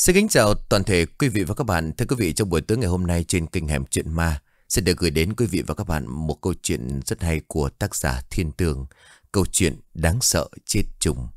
Xin kính chào toàn thể quý vị và các bạn. Thưa quý vị, trong buổi tối ngày hôm nay trên kênh Hẻm Chuyện Ma sẽ được gửi đến quý vị và các bạn một câu chuyện rất hay của tác giả Thiên Tường. Câu chuyện đáng sợ chết trùng.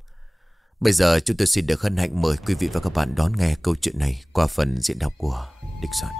Bây giờ chúng tôi xin được hân hạnh mời quý vị và các bạn đón nghe câu chuyện này qua phần diễn đọc của Địch Soạn.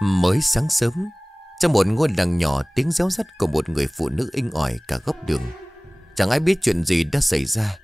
Mới sáng sớm trong một ngôi làng nhỏ Tiếng réo rắt của một người phụ nữ inh ỏi cả góc đường. Chẳng ai biết chuyện gì đã xảy ra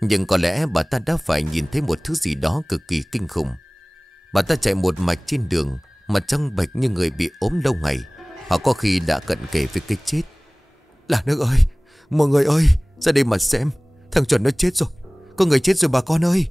Nhưng có lẽ bà ta đã phải nhìn thấy một thứ gì đó cực kỳ kinh khủng. Bà ta chạy một mạch trên đường Mà trăng bạch như người bị ốm lâu ngày. Hoặc có khi đã cận kề với cái chết. Là nước ơi Mọi người ơi Ra đây mà xem. Thằng chuẩn nó chết rồi. Có người chết rồi bà con ơi.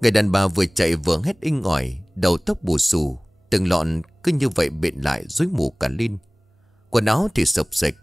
Người đàn bà vừa chạy vừa hét inh ỏi Đầu tóc bù xù Từng lọn cứ như vậy bện lại dối mù cả lên Quần áo thì sập sạch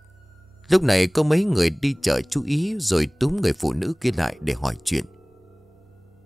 Lúc này có mấy người đi chợ chú ý Rồi túm người phụ nữ kia lại để hỏi chuyện.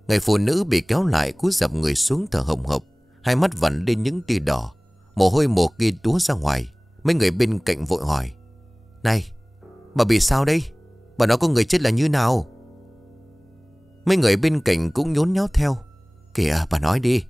Người phụ nữ bị kéo lại cú dập người xuống thở hồng hộc, Hai mắt vặn lên những tia đỏ. Mồ hôi mồ kia túa ra ngoài, Mấy người bên cạnh vội hỏi. Này, Bà bị sao đây? Bà nói có người chết là như nào? Mấy người bên cạnh cũng nhốn nháo theo. Kìa, bà nói đi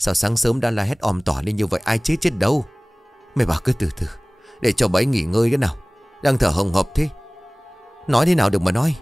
Sao sáng sớm đã la hét om tỏa lên như vậy? Ai chết chết đâu? Mày bảo cứ từ từ, Để cho bấy nghỉ ngơi cái nào. Đang thở hồng hộc thế. Nói thế nào được mà nói?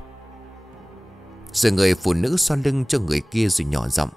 Rồi người phụ nữ xoan lưng cho người kia rồi nhỏ giọng.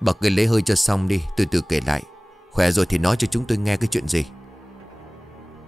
Bà cứ lấy hơi cho xong đi, Từ từ kể lại. Khỏe rồi thì nói cho chúng tôi nghe cái chuyện gì.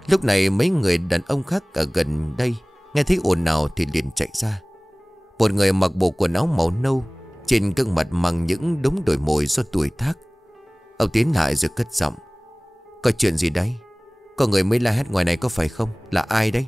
Lúc này mấy người đàn ông khác ở gần đây, Nghe thấy ồn nào thì liền chạy ra. Một người mặc bộ quần áo màu nâu trên gương mặt mang những đống đổi mồi do tuổi thác Ông tiến lại rồi cất giọng. Có chuyện gì đấy? Có người mới la hét ngoài này có phải không? Là ai đấy?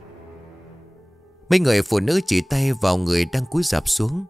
Mấy người phụ nữ chỉ tay vào người đang cúi dạp xuống.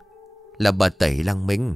Là bà Tẩy Lăng Minh.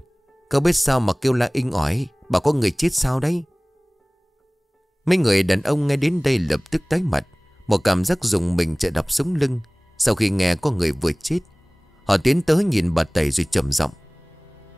Không biết sao mà kêu la inh ỏi? Bà có người chết sao đấy? Mấy người đàn ông nghe đến đây lập tức tái mặt. Một cảm giác dùng mình chạy đập sống lưng. Sau khi nghe có người vừa chết, Họ tiến tới nhìn bà Tẩy rồi trầm giọng.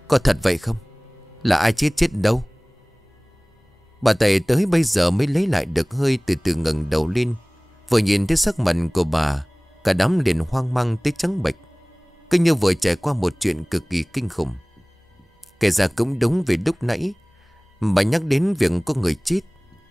Có thật vậy không? Là ai chết chết đâu? Bà Tẩy tới bây giờ mới lấy lại được hơi Từ từ ngẩng đầu lên, Vừa nhìn thấy sắc mặt của bà, Cả đám liền hoang mang tới trắng bệch. Cứ như vừa trải qua một chuyện cực kỳ kinh khủng. Kể ra cũng đúng vì lúc nãy, Bà nhắc đến việc có người chết,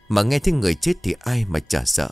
Mà nghe thấy người chết thì ai mà chả sợ.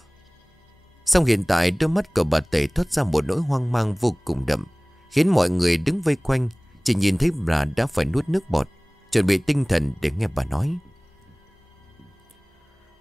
Xong hiện tại đôi mắt của bà tề thoát ra một nỗi hoang mang vô cùng đậm, Khiến mọi người đứng vây quanh chỉ nhìn thấy bà đã phải nuốt nước bọt Chuẩn bị tinh thần để nghe bà nói.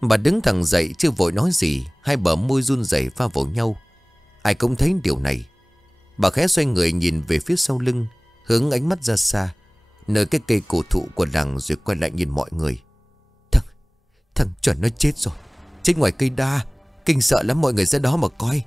Bà đứng thẳng dậy chưa vội nói gì Hai bờ môi run rẩy pha vào nhau. Ai cũng thấy điều này. Bà khẽ xoay người nhìn về phía sau lưng Hướng ánh mắt ra xa Nơi cái cây cổ thụ của làng Rồi quay lại nhìn mọi người. Thằng, thằng chuẩn nó chết rồi. Chết ngoài cây đa Kinh sợ lắm mọi người ra đó mà coi.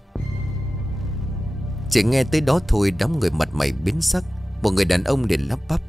Chỉ nghe tới đó thôi Đám người mặt mày biến sắc. Một người đàn ông liền lắp bắp.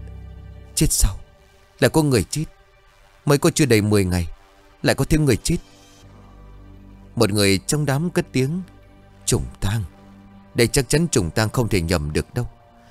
Chết sao? Lại có người chết. Mới có chưa đầy 10 ngày, Lại có thêm người chết. Một người trong đám cất tiếng, Trùng tang. Đây chắc chắn trùng tang không thể nhầm được đâu.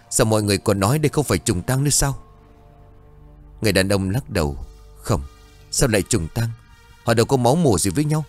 Sao mọi người còn nói đây không phải trùng tang nữa sao? Người đàn ông lắc đầu, Không, Sao lại trùng tang? Họ đâu có máu mổ gì với nhau.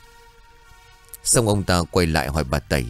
Xong ông ta quay lại hỏi bà Tẩy,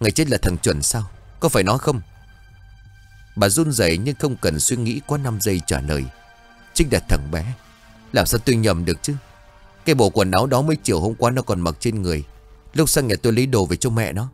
Người chết là thằng chuẩn sao? Có phải nói không? Bà run rẩy nhưng không cần suy nghĩ quá 5 giây trả lời. Chính là thằng bé. Làm sao tôi nhầm được chứ? Cái bộ quần áo đó mấy chiều hôm qua nó còn mặc trên người. Lúc sang nhà tôi lấy đồ về cho mẹ nó.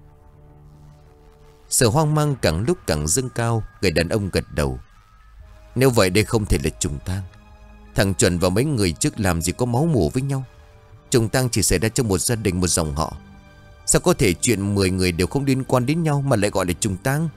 Sự hoang mang càng lúc càng dâng cao, Người đàn ông gật đầu. Nếu vậy đây không thể là trùng tang. Thằng Chuẩn và mấy người trước làm gì có máu mủ với nhau. Trùng tang chỉ xảy ra trong một gia đình, một dòng họ. Sao có thể chuyện 10 người đều không liên quan đến nhau Mà lại gọi là trùng tang?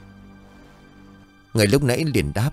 Người lúc nãy liền đáp.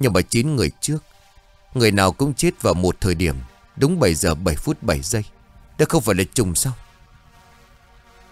Nhưng mà 9 người trước, Người nào cũng chết vào một thời điểm, Đúng 7 giờ 7 phút 7 giây. Đó không phải là trùng sao?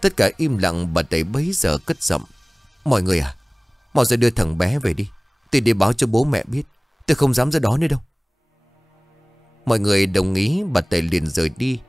Tất cả im lặng bà tẩy bấy giờ cất giọng. Mọi người à Mau ra đưa thằng bé về đi. Tôi đi báo cho bố mẹ biết. Tôi không dám ra đó nữa đâu. Mọi người đồng ý bà tẩy liền rời đi.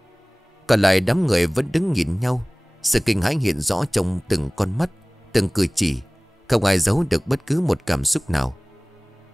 Còn lại đám người vẫn đứng nhìn nhau. Sự kinh hãi hiện rõ trong từng con mắt, Từng cử chỉ. Không ai giấu được bất cứ một cảm xúc nào.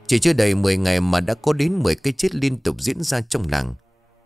Chỉ chưa đầy 10 ngày mà đã có đến 10 cái chết liên tục diễn ra trong làng.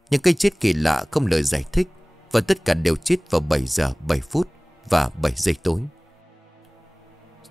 Những cái chết kỳ lạ không lời giải thích Và tất cả đều chết vào 7 giờ 7 phút Và 7 giây tối.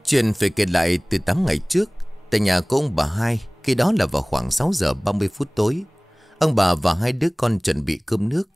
Chuyện phải kể lại từ 8 ngày trước, Tại nhà của ông bà hai, Khi đó là vào khoảng 6 giờ 30 phút tối. Ông bà và hai đứa con chuẩn bị cơm nước.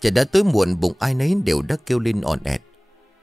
Chả đã tối muộn, bụng ai nấy đều đã kêu lên òn ẹt.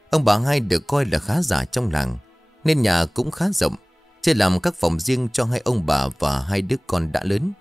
Ông bà hai được coi là khá giả trong làng. Nên nhà cũng khá rộng, Chia làm các phòng riêng cho hai ông bà và hai đứa con đã lớn.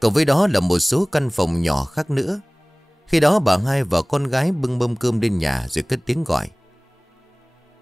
Cộng với đó là một số căn phòng nhỏ khác nữa. Khi đó bà hai và con gái bưng mâm cơm lên nhà rồi cất tiếng gọi.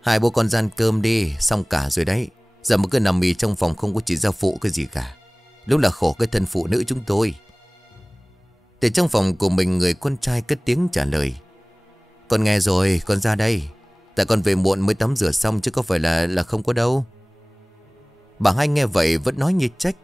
Hai bố con gian cơm đi, Xong cả rồi đấy. Giờ mà cứ nằm mì trong phòng không có chỉ gia phụ cái gì cả. Lúc là khổ cái thân phụ nữ chúng tôi. Từ trong phòng của mình người con trai cất tiếng trả lời. Con nghe rồi, con ra đây. Tại con về muộn mới tắm rửa xong chứ có phải là là không có đâu. Bà hai nghe vậy vẫn nói như trách.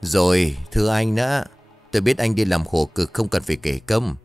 Rồi, thưa anh đã, Tôi biết anh đi làm khổ cực không cần phải kể công.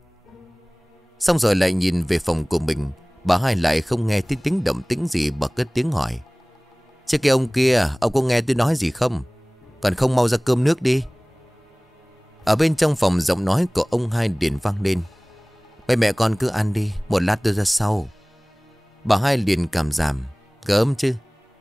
Xong rồi lại nhìn về phòng của mình, Bà hai lại không nghe thấy tiếng động tĩnh gì Bà cất tiếng hỏi. Chứ kia ông kia, Ông có nghe tôi nói gì không? Còn không mau ra cơm nước đi. Ở bên trong phòng giọng nói của ông hai điền vang lên. Mấy mẹ con cứ ăn đi, Một lát tôi ra sau. Bà hai liền cảm giảm. Gớm chứ?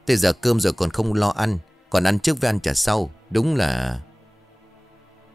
Tới giờ cơm rồi còn không lo ăn, Còn ăn trước với ăn trả sau. Đúng là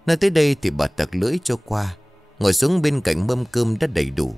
Nói tới đây thì bà tặc lưỡi cho qua. Ngồi xuống bên cạnh mâm cơm đã đầy đủ.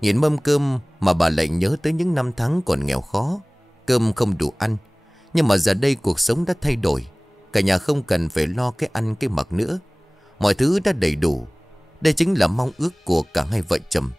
Nhìn mâm cơm mà bà lại nhớ tới những năm tháng còn nghèo khó. Cơm không đủ ăn, Nhưng mà giờ đây cuộc sống đã thay đổi. Cả nhà không cần phải lo cái ăn cái mặc nữa. Mọi thứ đã đầy đủ. Đây chính là mong ước của cả hai vợ chồng.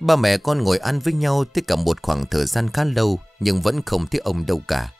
Ba mẹ con ngồi ăn với nhau tới cả một khoảng thời gian khá lâu, Nhưng vẫn không thấy ông đâu cả.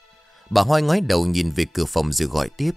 Bà Hoai ngoái đầu nhìn về cửa phòng rồi gọi tiếp.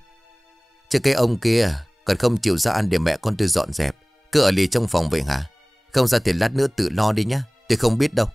Chứ cái ông kia, Còn không chịu ra ăn để mẹ con tôi dọn dẹp. Cứ ở lì trong phòng vậy hả? Không ra thì lát nữa tự lo đi nhá, Tôi không biết đâu.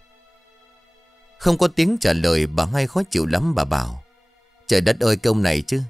Không có tiếng trả lời, bà Hoai khó chịu lắm, bà bảo. Trời đất ơi công này chứ,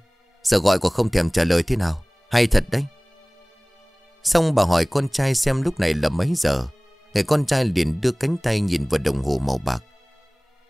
Giờ gọi còn không thèm trả lời thế nào. Hay thật đấy. Xong bà hỏi con trai xem lúc này là mấy giờ. Người con trai liền đưa cánh tay nhìn vào đồng hồ màu bạc.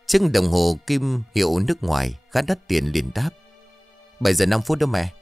Chiếc đồng hồ kim hiệu nước ngoài khá đắt tiền liền đáp. 7 giờ 5 phút đó mẹ.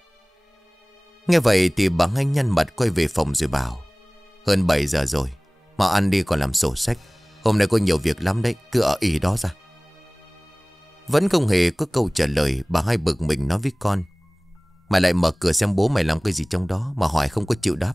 Nghe vậy thì bà ngay nhăn mặt quay về phòng rồi bảo, Hơn 7 giờ rồi, Mà ăn đi còn làm sổ sách. Hôm nay có nhiều việc lắm đấy, Cứ ở ý đó ra. Vẫn không hề có câu trả lời, Bà hai bực mình nói với con, Mày lại mở cửa xem bố mày làm cái gì trong đó Mà hỏi không có chịu đáp.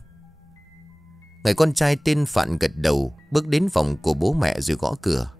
Người con trai tên Phạn gật đầu Bước đến phòng của bố mẹ rồi gõ cửa.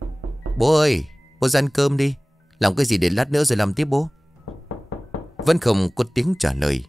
Bố ơi, Bố ra ăn cơm đi. Làm cái gì để lát nữa rồi làm tiếp bố? Vẫn không có tiếng trả lời.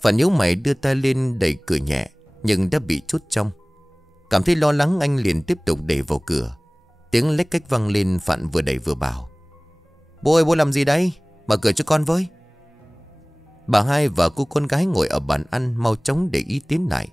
Phản nhíu mày đưa tay lên đẩy cửa nhẹ, Nhưng đã bị chút trong. Cảm thấy lo lắng, anh liền tiếp tục đẩy vào cửa. Tiếng lách cách văng lên Phạn vừa đẩy vừa bảo, Bố ơi, bố làm gì đấy Mở cửa cho con với. Bà hai và cô con gái ngồi ở bàn ăn Mau chóng để ý tiến lại.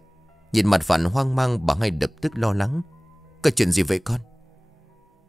Nhìn mặt Phạn hoang mang, bà hai đập tức lo lắng. Có chuyện gì vậy con?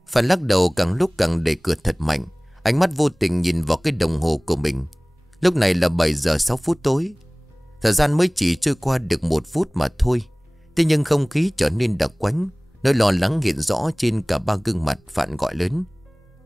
Phan lắc đầu càng lúc càng đẩy cửa thật mạnh. Ánh mắt vô tình nhìn vào cái đồng hồ của mình. Lúc này là 7 giờ 6 phút tối. Thời gian mới chỉ trôi qua được một phút mà thôi. Thế nhưng không khí trở nên đặc quánh. Nỗi lo lắng hiện rõ trên cả ba gương mặt Phạn gọi lớn.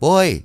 Bố ơi,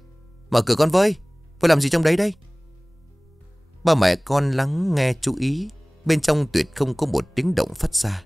Mở cửa con với. Bố làm gì trong đấy đây? Ba mẹ con lắng nghe chú ý. Bên trong tuyệt không có một tiếng động phát ra.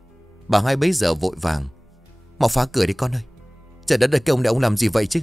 Bà hai bấy giờ vội vàng. Mau phá cửa đi con ơi. Trời đất ơi, cái ông này ông làm gì vậy chứ?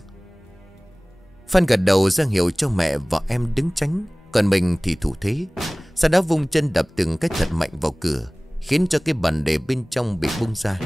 Phan gật đầu ra hiệu cho mẹ và em đứng tránh. Còn mình thì thủ thế. Sau đó vung chân đập từng cách thật mạnh vào cửa, Khiến cho cái bàn để bên trong bị bung ra.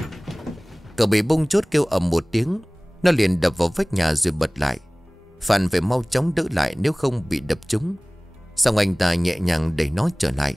Cửa bị bung chốt kêu ầm một tiếng, Nó liền đập vào vách nhà rồi bật lại. Phan phải mau chóng đỡ lại nếu không bị đập trúng. Xong anh ta nhẹ nhàng đẩy nó trở lại.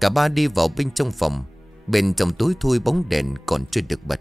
Cả ba đi vào bên trong phòng. Bên trong túi thui bóng đèn còn chưa được bật.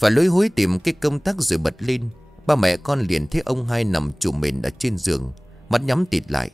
Và lối hối tìm cái công tắc rồi bật lên. Ba mẹ con liền thấy ông hai nằm chủ mền ở trên giường, Mắt nhắm tịt lại.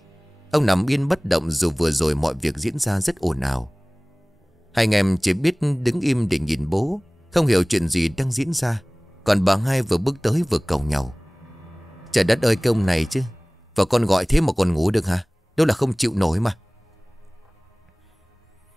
Ông nằm yên bất động dù vừa rồi mọi việc diễn ra rất ồn ào. Hai anh em chỉ biết đứng im để nhìn bố, Không hiểu chuyện gì đang diễn ra. Còn bà hai vừa bước tới vừa cầu nhau. Trời đất ơi công này chứ. Và con gọi thế mà còn ngủ được hả? Đó là không chịu nổi mà.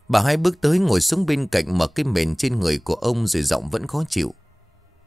Bà hai bước tới ngồi xuống bên cạnh mở cái mền trên người của ông rồi giọng vẫn khó chịu.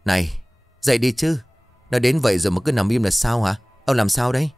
Này, dậy đi chứ. Nó đến vậy rồi mà cứ nằm im là sao hả? Ông làm sao đấy?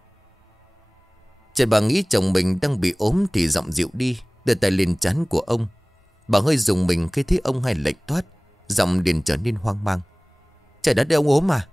Trần bà nghĩ chồng mình đang bị ốm thì giọng dịu đi, đưa tay lên chán của ông. Bà hơi dùng mình khi thấy ông hay lệch thoát. Giọng liền trở nên hoang mang Trời đất đây ông ốm mà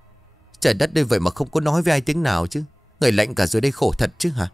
Trời đất đây vậy mà không có nói với ai tiếng nào chứ Người lạnh cả rồi đây khổ thật chứ hả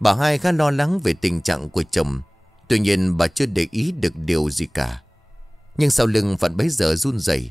Bà hai khá lo lắng về tình trạng của chồng Tuy nhiên bà chưa để ý được điều gì cả nhưng sau lưng vẫn bấy giờ run rẩy,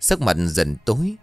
Sắc mặt dần tối,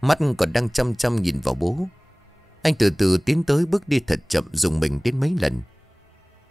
Mắt còn đang chăm chăm nhìn vào bố. Anh từ từ tiến tới bước đi thật chậm dùng mình đến mấy lần.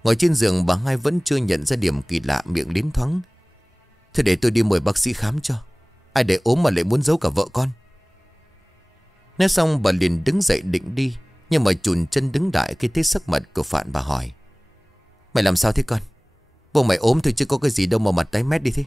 Ngồi trên giường, bà hai vẫn chưa nhận ra điểm kỳ lạ miệng đến thoáng. Thế để tôi đi mời bác sĩ khám cho, Ai để ốm mà lại muốn giấu cả vợ con. Nói xong, bà liền đứng dậy định đi, Nhưng mà chùn chân đứng đại khi thấy sắc mặt của Phạn, bà hỏi, Mày làm sao thế con? Bố mày ốm thôi chứ có cái gì đâu mà mặt tái mét đi thế.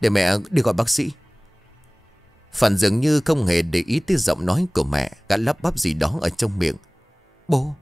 Để mẹ đi gọi bác sĩ. Phản dường như không hề để ý tới giọng nói của mẹ, Gã lắp bắp gì đó ở trong miệng. Bố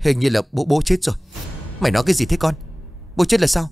Hình như là bố bố chết rồi. Mày nói cái gì thế con? Bố chết là sao?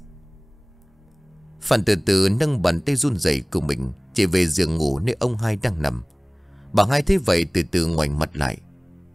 Phản từ từ nâng bàn tay run rẩy của mình, Chỉ về giường ngủ nơi ông hai đang nằm. Bà hai thấy vậy từ từ ngoảnh mặt lại.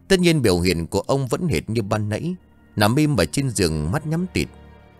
Tất nhiên biểu hiện của ông vẫn hệt như ban nãy, Nằm im ở trên giường mắt nhắm tịt.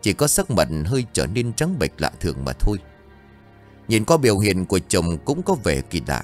Chỉ có sắc mặt hơi trở nên trắng bệch lạ thường mà thôi. Nhìn qua biểu hiện của chồng cũng có vẻ kỳ lạ.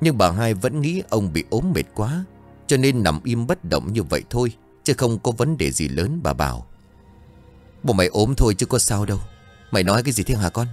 Nhưng bà hai vẫn nghĩ ông bị ốm mệt quá Cho nên nằm im bất động như vậy thôi Chứ không có vấn đề gì lớn bà bảo. Bộ mày ốm thôi chứ có sao đâu. Mày nói cái gì thế hả con?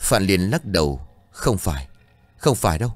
Phạn liền lắc đầu. Không phải Không phải đâu.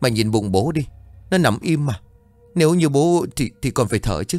Mày nhìn bụng bố đi Nó nằm im mà. Nếu như bố thì, thì còn phải thở chứ.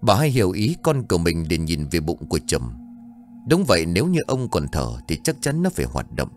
Bà hai hiểu ý con của mình liền nhìn về bụng của chồng. Đúng vậy, nếu như ông còn thở Thì chắc chắn nó phải hoạt động.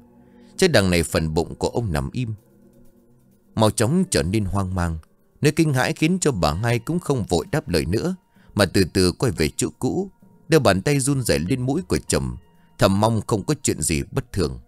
Chứ đằng này phần bụng của ông nằm im. Màu chóng trở nên hoang mang, Nơi kinh hãi khiến cho bà hai cũng không vội đáp lời nữa, Mà từ từ quay về chỗ cũ, Đưa bàn tay run rẩy lên mũi của chồng, Thầm mong không có chuyện gì bất thường.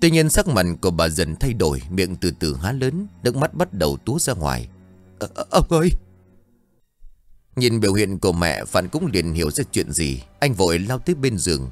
Tuy nhiên sắc mặt của bà dần thay đổi, Miệng từ từ há lớn, Nước mắt bắt đầu tú ra ngoài. Ờ, ờ, ông ơi! Nhìn biểu hiện của mẹ Phản cũng liền hiểu ra chuyện gì. Anh vội lao tới bên giường.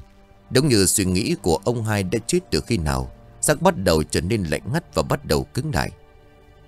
Đúng như suy nghĩ của ông hai đã chết từ khi nào, Sắc bắt đầu trở nên lạnh ngắt Và bắt đầu cứng lại.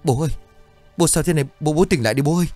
Bố ơi, Bố sao thế này? Bố bố tỉnh lại đi bố ơi.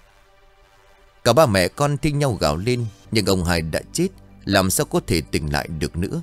Cả ba mẹ con thi nhau gào lên, Nhưng ông hai đã chết. Làm sao có thể tỉnh lại được nữa?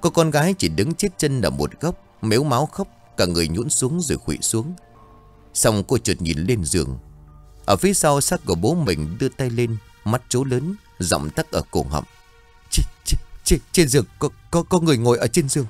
Cô con gái chỉ đứng chết chân ở một góc, Mếu máu khóc, Cả người nhũn xuống rồi khủy xuống. Xong cô chợt nhìn lên giường. Ở phía sau xác của bố mình đưa tay lên Mắt chố lớn Giọng tắc ở cổ họng. Trên, trên, trên giường có, có, có người ngồi ở trên giường.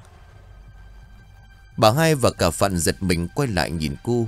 Bà hai và cả Phạn giật mình quay lại nhìn cô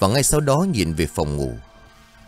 Và ngay sau đó nhìn về phòng ngủ.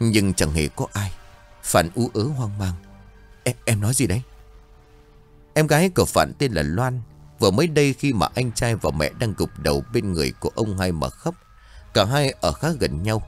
Nhưng chẳng hề có ai. Phạn ú ớ hoang mang. Em, em nói gì đấy? Em gái của Phạn tên là Loan. Vừa mới đây khi mà anh trai và mẹ đang gục đầu bên người của ông hai mà khóc Cả hai ở khá gần nhau.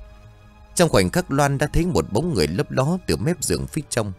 Trong khoảnh khắc Loan đã thấy một bóng người lấp ló từ mép giường phía trong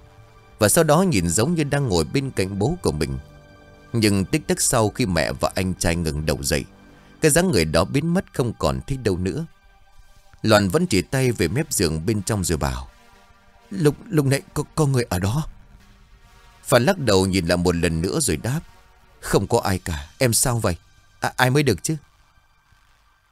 Và sau đó nhìn giống như đang ngồi bên cạnh bố của mình. Nhưng tích tắc sau khi mẹ và anh trai ngừng đầu dậy Cái dáng người đó biến mất không còn thấy đâu nữa. Loan vẫn chỉ tay về mép giường bên trong rồi bảo Lúc, lúc nãy có, có người ở đó. Phan lắc đầu nhìn lại một lần nữa rồi đáp Không có ai cả Em sao vậy? À, Ai mới được chứ?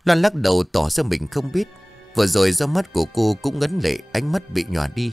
Loan lắc đầu tỏ ra mình không biết Vừa rồi do mắt của cô cũng ngấn lệ Ánh mắt bị nhòa đi.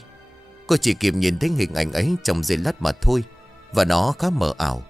Cô chỉ kịp nhìn thấy hình ảnh ấy trong giây lát mà thôi Và nó khá mờ ảo.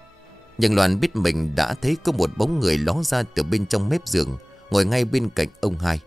Nhưng Loan biết mình đã thấy có một bóng người ló ra từ bên trong mép giường Ngồi ngay bên cạnh ông hai.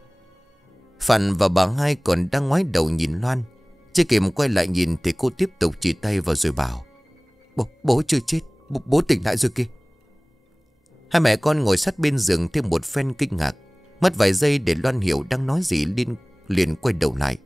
Phan và bà hai còn đang ngoái đầu nhìn Loan. Chưa kịp quay lại nhìn Thì cô tiếp tục chỉ tay vào rồi bảo Bố, bố chưa chết bố, bố tỉnh lại rồi kia Hai mẹ con ngồi sát bên giường thêm một phen kinh ngạc. Mất vài giây để Loan hiểu đang nói gì liên liền quay đầu lại.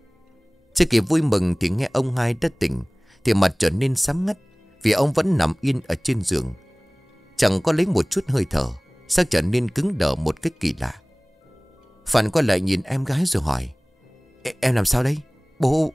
Chưa kịp vui mừng thì nghe ông hai đã tỉnh Thì mặt trở nên sám ngắt Vì ông vẫn nằm yên ở trên giường. Chẳng có lấy một chút hơi thở Sao trở nên cứng đờ một cách kỳ lạ. Phản qua lại nhìn em gái rồi hỏi Em làm sao đây Bố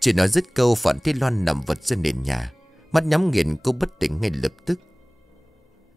chỉ nói dứt câu, Phản thấy Loan nằm vật trên nền nhà, Mắt nhắm nghiền, cô bất tỉnh ngay lập tức.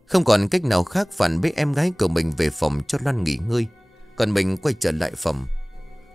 Không còn cách nào khác phản bế em gái của mình về phòng cho Loan nghỉ ngơi. Còn mình quay trở lại phòng.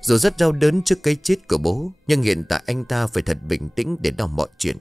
Dù rất đau đớn trước cái chết của bố, Nhưng hiện tại anh ta phải thật bình tĩnh để đo mọi chuyện.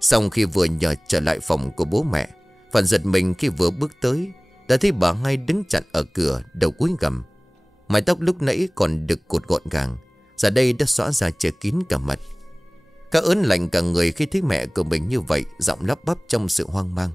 Xong khi vừa nhờ trở lại phòng của bố mẹ, phản giật mình khi vừa bước tới, Đã thấy bà hai đứng chặn ở cửa, đầu cúi gầm Mái tóc lúc nãy còn được cột gọn gàng, Giờ đây đã xóa ra che kín cả mặt. Các ớn lạnh cả người khi thấy mẹ của mình như vậy, Giọng lắp bắp trong sự hoang mang.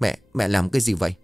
Mẹ, mẹ làm cái gì vậy?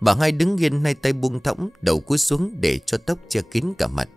Bà hai đứng yên hai tay buông thõng Đầu cúi xuống để cho tóc che kín cả mặt.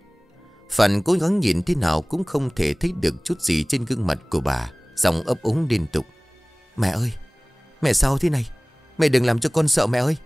Phản cố gắng nhìn thế nào Cũng không thể thấy được chút gì trên gương mặt của bà. Giọng ấp úng liên tục. Mẹ ơi Mẹ sao thế này? Mẹ đừng làm cho con sợ mẹ ơi.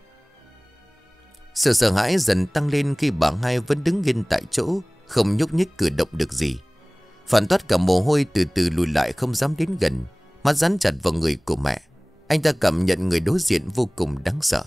Sự sợ hãi dần tăng lên khi bà hai vẫn đứng yên tại chỗ Không nhúc nhích cử động được gì. Phản toát cả mồ hôi từ từ lùi lại không dám đến gần. Mắt dán chặt vào người của mẹ Anh ta cảm nhận người đối diện vô cùng đáng sợ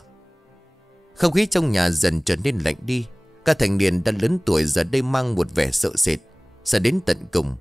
Không khí trong nhà dần trở nên lạnh đi Các thành niên đã lớn tuổi giờ đây mang một vẻ sợ sệt Sợ đến tận cùng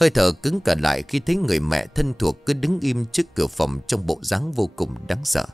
Hơi thở cứng cả lại khi thấy người mẹ thân thuộc cứ đứng im trước cửa phòng trong bộ dáng vô cùng đáng sợ.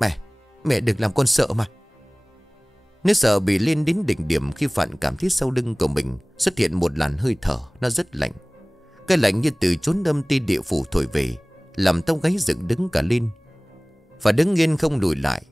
Mẹ, mẹ đừng làm con sợ mà. Nếu sợ bị lên đến đỉnh điểm khi phản cảm thấy sau lưng của mình xuất hiện một làn hơi thở, nó rất lạnh. Cái lạnh như từ chốn âm ti địa phủ thổi về, làm tông gáy dựng đứng cả lên. Và đứng yên không lùi lại,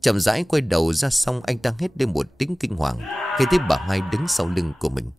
chậm rãi quay đầu ra xong anh đang hét lên một tiếng kinh hoàng khi thấy bà hai đứng sau lưng của mình.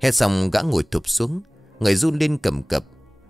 Hét xong gã ngồi thụp xuống Người run lên cầm cập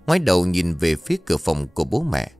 Ngoái đầu nhìn về phía cửa phòng của bố mẹ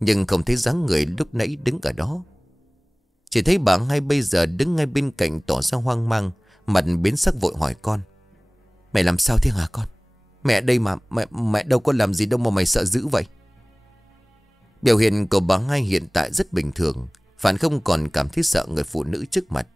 Nhưng không thấy dáng người lúc nãy đứng ở đó Chỉ thấy bà hai bây giờ đứng ngay bên cạnh tỏ ra hoang mang Mặt biến sắc vội hỏi con mày làm sao thế hả con Mẹ đây mà mẹ, mẹ đâu có làm gì đâu mà mày sợ dữ vậy. Biểu hiện của bà hai hiện tại rất bình thường Phản không còn cảm thấy sợ người phụ nữ trước mặt.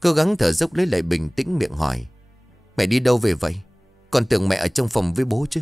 Cố gắng thở dốc lấy lại bình tĩnh miệng hỏi Mẹ đi đâu về vậy? Còn tưởng mẹ ở trong phòng với bố chứ?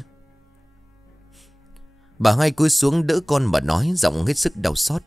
Bà hai cúi xuống đỡ con mà nói Giọng hết sức đau xót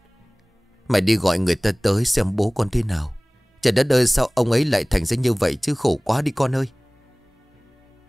Mẹ đi gọi người ta tới xem bố con thế nào. Trời đất ơi sao ông ấy lại thành ra như vậy Chứ khổ quá đi con ơi.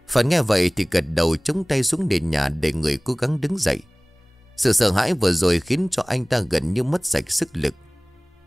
Phản nghe vậy thì gật đầu chống tay xuống nền nhà Để người cố gắng đứng dậy. Sự sợ hãi vừa rồi khiến cho anh ta gần như mất sạch sức lực.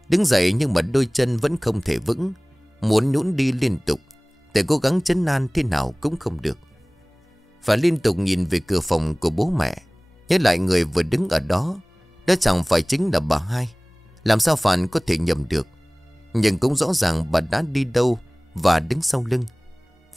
Đứng dậy nhưng mà đôi chân vẫn không thể vững, Muốn nhũn đi liên tục. Để cố gắng chấn an thế nào cũng không được. Và liên tục nhìn về cửa phòng của bố mẹ. Nhớ lại người vừa đứng ở đó Đó chẳng phải chính là bà hai. Làm sao Phản có thể nhầm được? Nhưng cũng rõ ràng bà đã đi đâu Và đứng sau lưng.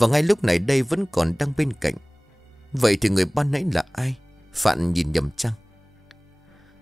Và ngay lúc này đây vẫn còn đang bên cạnh. Vậy thì người ban nãy là ai? Phạn nhìn nhầm chăng?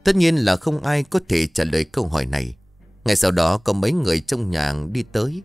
Tất nhiên là không ai có thể trả lời câu hỏi này. Ngay sau đó có mấy người trong nhà đi tới.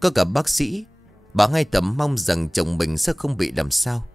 Có cả bác sĩ. Bà ngay tầm mong rằng chồng mình sẽ không bị làm sao.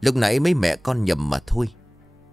Lúc nãy mấy mẹ con nhầm mà thôi.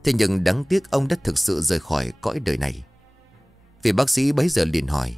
Thế nhưng đáng tiếc ông đã thực sự rời khỏi cõi đời này. Vì bác sĩ bấy giờ liền hỏi,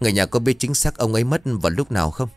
Người nhà có biết chính xác ông ấy mất vào lúc nào không?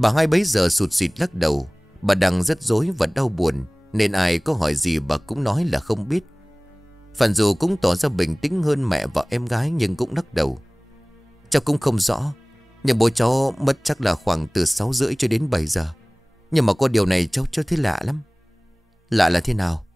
Bà hai bấy giờ sụt xịt lắc đầu. Bà đang rất dối và đau buồn, Nên ai có hỏi gì bà cũng nói là không biết. Phản dù cũng tỏ ra bình tĩnh hơn mẹ và em gái Nhưng cũng lắc đầu. Cháu cũng không rõ, nhưng bố cháu mất chắc là khoảng từ 6 rưỡi cho đến 7 giờ. Nhưng mà có điều này cháu cháu thấy lạ lắm. Lạ là thế nào?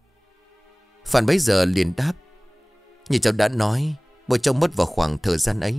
Phản bấy giờ liền đáp. Như cháu đã nói, Bố cháu mất vào khoảng thời gian ấy.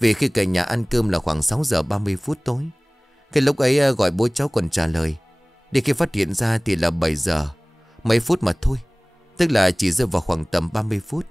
Vì khi cả nhà ăn cơm là khoảng 6 giờ 30 phút tối. Cái lúc ấy ờ, gọi bố cháu còn trả lời. Để khi phát hiện ra thì là 7 giờ, Mấy phút mà thôi. Tức là chỉ rơi vào khoảng tầm 30 phút.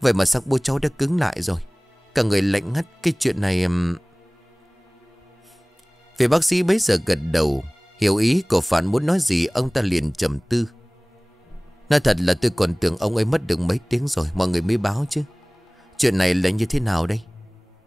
Vậy mà sắc bố cháu đã cứng lại rồi. Cả người lạnh ngắt, cái chuyện này Vì bác sĩ bấy giờ gật đầu, Hiểu ý của Phản muốn nói gì, Ông ta liền trầm tư. Nói thật là tôi còn tưởng ông ấy mất được mấy tiếng rồi, Mọi người mới báo chứ. Chuyện này là như thế nào đây?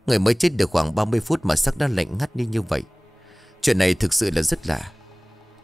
Người mới chết được khoảng 30 phút Mà sắc đã lạnh ngắt đi như vậy. Chuyện này thực sự là rất lạ.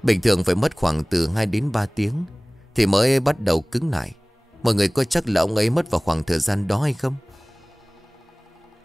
Bình thường phải mất khoảng từ 2 đến 3 tiếng Thì mới bắt đầu cứng lại. Mọi người có chắc là ông ấy mất vào khoảng thời gian đó hay không?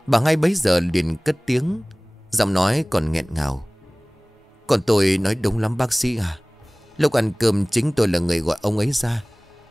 Bà ngay bấy giờ liền cất tiếng, Giọng nói còn nghẹn ngào. Còn tôi nói đúng lắm bác sĩ à. Lúc ăn cơm chính tôi là người gọi ông ấy ra.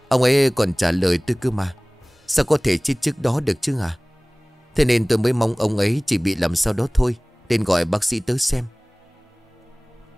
Ông ấy còn trả lời tôi cơ mà. Sao có thể chết trước đó được chứ à Thế nên tôi mới mong ông ấy chỉ bị làm sao đó thôi, Nên gọi bác sĩ tới xem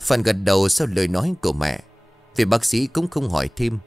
phản gật đầu sau lời nói của mẹ Vì bác sĩ cũng không hỏi thêm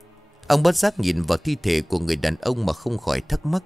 Ông bất giác nhìn vào thi thể của người đàn ông mà không khỏi thắc mắc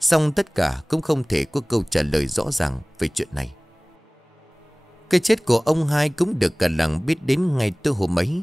Xong tất cả cũng không thể có câu trả lời rõ ràng về chuyện này cái chết của ông hai cũng được cả làng biết đến ngày từ hôm ấy.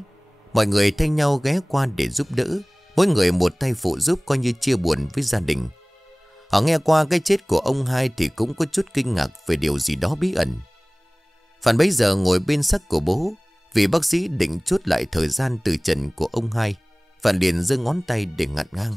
Mọi người thay nhau ghé qua để giúp đỡ. Mỗi người một tay phụ giúp coi như chia buồn với gia đình. Họ nghe qua cái chết của ông hai thì cũng có chút kinh ngạc về điều gì đó bí ẩn. Phản bấy giờ ngồi bên sắc của bố. Vì bác sĩ định chốt lại thời gian từ trần của ông hai Phản liền giơ ngón tay để ngặt ngang.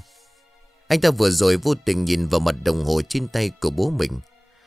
Anh ta vừa rồi vô tình nhìn vào mặt đồng hồ trên tay của bố mình.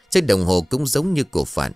Chiếc đồng hồ cũng giống như của Phản.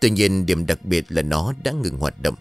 Tuy nhiên, điểm đặc biệt là nó đã ngừng hoạt động.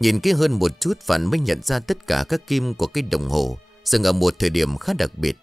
Nhìn kỹ hơn một chút, Phản mới nhận ra tất cả các kim của cái đồng hồ Dừng ở một thời điểm khá đặc biệt.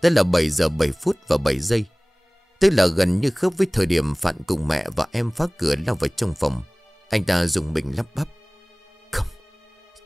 Tức là 7 giờ 7 phút và 7 giây. Tức là gần như khớp với thời điểm Phạn cùng mẹ và em phá cửa lao vào trong phòng. Anh ta dùng mình lắp bắp. Không,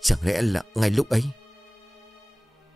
Chẳng lẽ là ngay lúc ấy?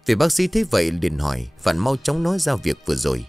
Vì bác sĩ thấy vậy liền hỏi, Phạn mau chóng nói ra việc vừa rồi.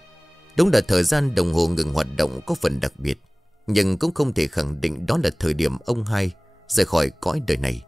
Đúng là thời gian đồng hồ ngừng hoạt động có phần đặc biệt, Nhưng cũng không thể khẳng định đó là thời điểm ông hai rời khỏi cõi đời này.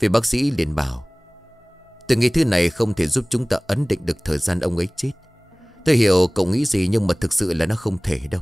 Vì bác sĩ liền bảo Tôi nghĩ thứ này không thể giúp chúng ta ấn định được thời gian ông ấy chết. Tôi hiểu cậu nghĩ gì nhưng mà thực sự là nó không thể đâu.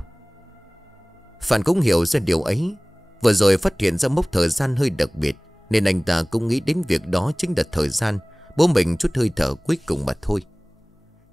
Phản cũng hiểu ra điều ấy. Vừa rồi phát hiện ra mốc thời gian hơi đặc biệt, Nên anh ta cũng nghĩ đến việc đó chính là thời gian. Bố mình chút hơi thở cuối cùng mà thôi.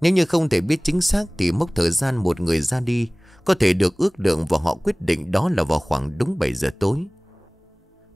Nếu như không thể biết chính xác Thì mốc thời gian một người ra đi Có thể được ước lượng và họ quyết định đó là vào khoảng đúng 7 giờ tối.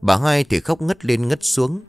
Bà hai thì khóc ngất lên ngất xuống.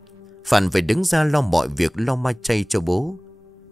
Phản phải đứng ra lo mọi việc, lo ma chay cho bố.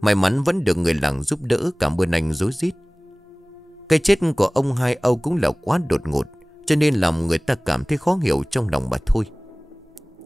May mắn vẫn được người làng giúp đỡ Cảm ơn anh dối rít. Cái chết của ông hai Âu cũng là quá đột ngột, Cho nên làm người ta cảm thấy khó hiểu trong lòng mà thôi.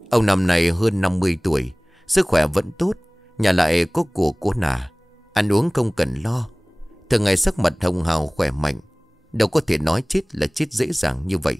Ông năm này hơn 50 tuổi, Sức khỏe vẫn tốt, Nhà lại có của cô nà. Ăn uống không cần lo. Thường ngày sắc mặt hồng hào khỏe mạnh, Đâu có thể nói chết là chết dễ dàng như vậy.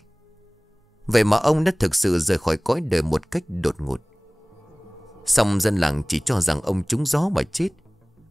Vậy mà ông đã thực sự rời khỏi cõi đời một cách đột ngột. Xong dân làng chỉ cho rằng ông trúng gió mà chết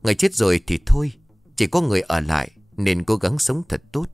Ngày chết rồi thì thôi, Chỉ có người ở lại Nên cố gắng sống thật tốt.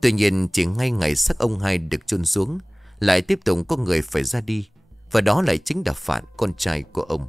Tuy nhiên, chỉ ngay ngày xác ông hai được chôn xuống, Lại tiếp tục có người phải ra đi, Và đó lại chính là Phạn con trai của ông.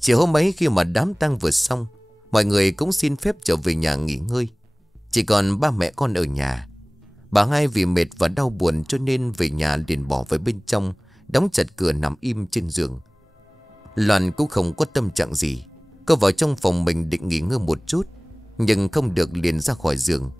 Chiều hôm ấy khi mà đám tang vừa xong, Mọi người cũng xin phép trở về nhà nghỉ ngơi. Chỉ còn ba mẹ con ở nhà. Bà hai vì mệt và đau buồn cho nên về nhà liền bỏ vào bên trong, Đóng chặt cửa nằm im trên giường. Loan cũng không có tâm trạng gì. Cô vào trong phòng mình định nghỉ ngơi một chút, Nhưng không được liền ra khỏi giường.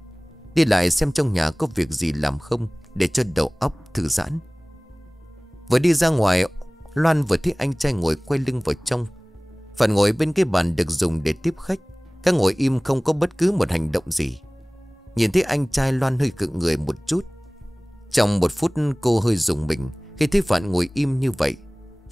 Đi lại xem trong nhà có việc gì làm không, Để cho đầu óc thư giãn. Vừa đi ra ngoài, Loan vừa thấy anh trai ngồi quay lưng vào trong. Phần ngồi bên cái bàn được dùng để tiếp khách Các ngồi im không có bất cứ một hành động gì. Nhìn thấy anh trai Loan hơi cự người một chút. Trong một phút cô hơi dùng mình, Khi thấy Phạn ngồi im như vậy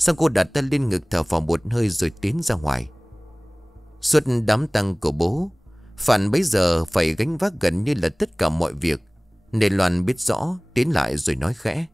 Xong cô đặt tay lên ngực thở vào một hơi rồi tiến ra ngoài. Suốt đám tăng của bố, Phạn bấy giờ phải gánh vác gần như là tất cả mọi việc. Nên Loan biết rõ, Tiến lại rồi nói khẽ.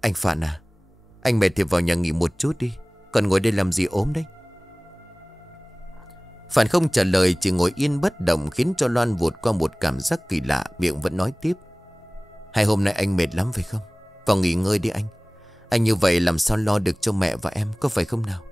Anh Phạn à Anh mệt thì vào nhà nghỉ một chút đi, Còn ngồi đây làm gì ốm đấy? Phản không trả lời, chỉ ngồi yên bất động Khiến cho Loan vụt qua một cảm giác kỳ lạ, Miệng vẫn nói tiếp. Hai hôm nay anh mệt lắm phải không? Vào nghỉ ngơi đi anh. Anh như vậy làm sao lo được cho mẹ và em, Có phải không nào?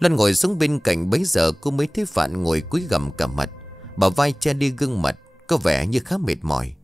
Lan ngồi xuống bên cạnh bấy giờ cô mới thấy Phạn ngồi cúi gầm cả mặt. Bà vai che đi gương mặt Có vẻ như khá mệt mỏi.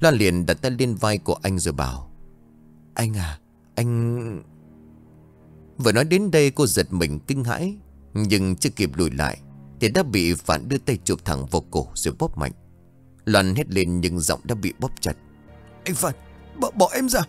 Loan liền đặt tay lên vai của anh rồi bảo Anh à Anh Vừa nói đến đây cô giật mình kinh hãi Nhưng chưa kịp lùi lại Thì đã bị Phạn đưa tay chụp thẳng vào cổ rồi bóp mạnh. Loan hét lên nhưng giọng đã bị bóp chặt Anh Phạn bỏ, bỏ em ra.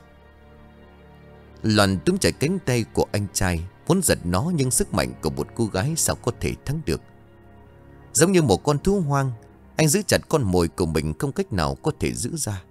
Loan túm chặt cánh tay của anh trai Muốn giật nó nhưng sức mạnh của một cô gái sao có thể thắng được? Giống như một con thú hoang Anh giữ chặt con mồi của mình không cách nào có thể giữ ra.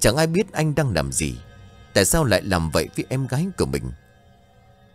Chẳng ai biết anh đang làm gì Tại sao lại làm vậy với em gái của mình?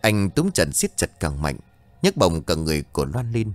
Anh túm chặt siết chặt càng mạnh nhấc bồng cả người của Loan lên.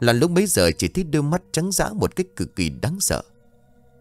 Loan lúc bấy giờ chỉ thấy đôi mắt trắng dã một cách cực kỳ đáng sợ.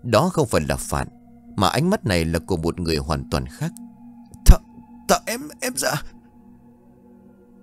Đó không phải là phản Mà ánh mắt này là của một người hoàn toàn khác. Thợ, thợ em, em dạ.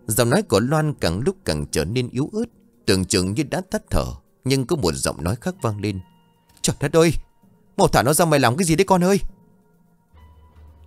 Giọng nói của Loan càng lúc càng trở nên yếu ớt. Tưởng chừng như đã tắt thở, Nhưng có một giọng nói khác vang lên. Trời đất ơi! Mau thả nó ra mày làm cái gì đấy con ơi?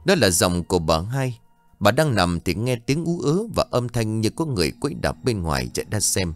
Đó là giọng của bà hai. Bà đang nằm thì nghe tiếng ú ớ Và âm thanh như có người quẫy đạp bên ngoài chạy ra xem.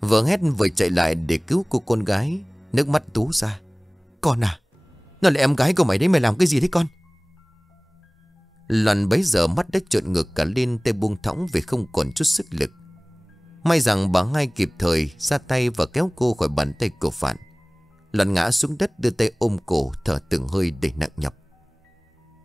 Vừa hét vừa chạy lại để cứu cô con gái, Nước mắt tú ra. Con à Nó là em gái của mày đấy, mày làm cái gì thế con? Loan bấy giờ mắt đã trộn ngược cả lên tay buông thõng vì không còn chút sức lực. May rằng bà ngay kịp thời ra tay và kéo cô khỏi bàn tay của Phản. Loan ngã xuống đất đưa tay ôm cổ thở từng hơi để nặng nhọc.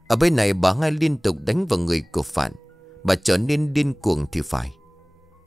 Ở bên này bà hai liên tục đánh vào người của Phạn Bà trở nên điên cuồng thì phải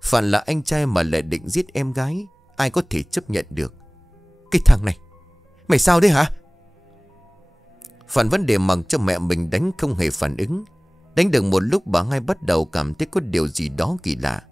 Phạn là anh trai mà lại định giết em gái, Ai có thể chấp nhận được Cái thằng này, Mày sao đấy hả Phạn vấn đề mặc cho mẹ mình đánh không hề phản ứng. Đánh được một lúc bà hai bắt đầu cảm thấy có điều gì đó kỳ lạ.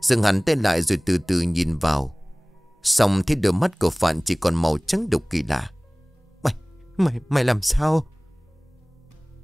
Dừng hẳn tên lại rồi từ từ nhìn vào. Xong thấy đôi mắt của Phạn chỉ còn màu trắng đục kỳ lạ. Mày, mày, mày làm sao?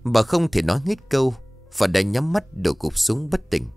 Bà không thể nói hết câu. Và đã nhắm mắt đổ cục xuống bất tỉnh.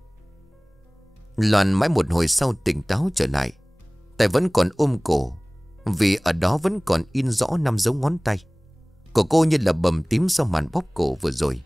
Loan mãi một hồi sau tỉnh táo trở lại. Tay vẫn còn ôm cổ Vì ở đó vẫn còn in rõ năm dấu ngón tay của cô như là bầm tím sau màn bóp cổ vừa rồi.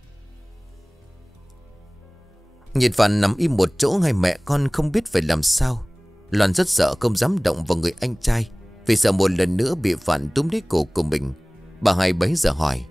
Nhiệt phản nằm im một chỗ hai mẹ con không biết phải làm sao. Loan rất sợ không dám động vào người anh trai Vì sợ một lần nữa bị phản túm lấy cổ của mình. Bà hai bấy giờ hỏi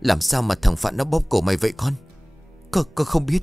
Làm sao mà thằng Phạn nó bóp cổ mày vậy con? Con, con không biết.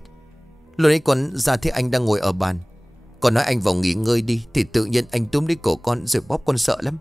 Lúc ấy con ra thấy anh đang ngồi ở bàn. Con nói anh vào nghỉ ngơi đi Thì tự nhiên anh túm lấy cổ con rồi bóp con sợ lắm.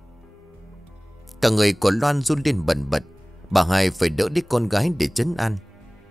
Cả người của Loan run lên bẩn bật. Bà hai phải đỡ đích con gái để chấn an.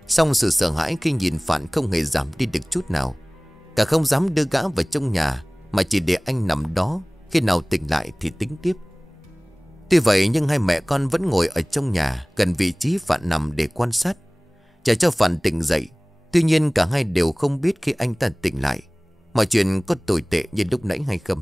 Xong sự sợ hãi khi nhìn Phạn không hề giảm đi được chút nào. Cả không dám đưa gã vào trong nhà, Mà chỉ để anh nằm đó, Khi nào tỉnh lại thì tính tiếp. Tuy vậy, nhưng hai mẹ con vẫn ngồi ở trong nhà, Gần vị trí Phạn nằm để quan sát. Chờ cho Phạn tỉnh dậy, Tuy nhiên cả hai đều không biết khi anh ta tỉnh lại. Mọi chuyện có tồi tệ như lúc nãy hay không?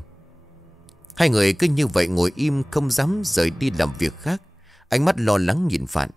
Hai người cứ như vậy ngồi im, không dám rời đi làm việc khác. Ánh mắt lo lắng nhìn Phạn.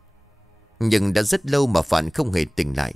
Nhưng đã rất lâu mà Phạn không hề tỉnh lại.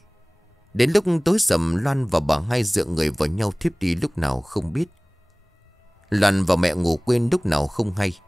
Đến lúc tối sầm, Loan và bà hai dựa người vào nhau thiếp đi lúc nào không biết. Loan và mẹ ngủ quên lúc nào không hay.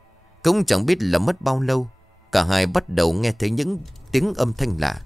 Cũng chẳng biết là mất bao lâu, Cả hai bắt đầu nghe thấy những tiếng âm thanh lạ.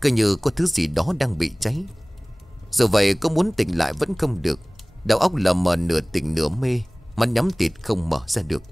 Cứ như có thứ gì đó đang bị cháy. Dù vậy, có muốn tỉnh lại vẫn không được. Đầu óc lờ mờ nửa tỉnh nửa mê, Mắt nhắm tịt không mở ra được.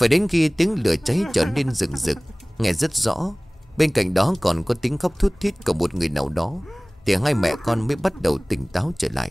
Phải đến khi tiếng lửa cháy trở nên rừng rực Nghe rất rõ. Bên cạnh đó còn có tiếng khóc thút thít của một người nào đó Thì hai mẹ con mới bắt đầu tỉnh táo trở lại.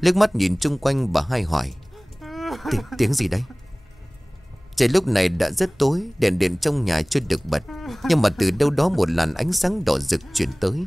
Liếc mắt nhìn chung quanh bà hai hỏi Tiếng, tiếng gì đấy? Trời lúc này đã rất tối Đèn điện trong nhà chưa được bật Nhưng mà từ đâu đó một làn ánh sáng đỏ rực chuyển tới.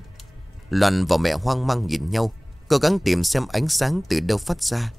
Loan và mẹ hoang mang nhìn nhau Cố gắng tìm xem ánh sáng từ đâu phát ra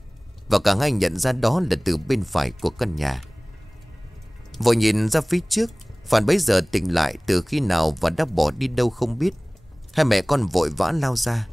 Và cả hai nhận ra đó là từ bên phải của căn nhà. Vội nhìn ra phía trước. Phản bấy giờ tỉnh lại từ khi nào và đã bỏ đi đâu không biết. Hai mẹ con vội vã lao ra.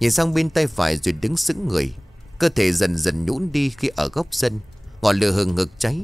Nhìn sang bên tay phải rồi đứng sững người. Cơ thể dần dần nhũn đi khi ở góc sân. Ngọn lửa hừng ngực cháy.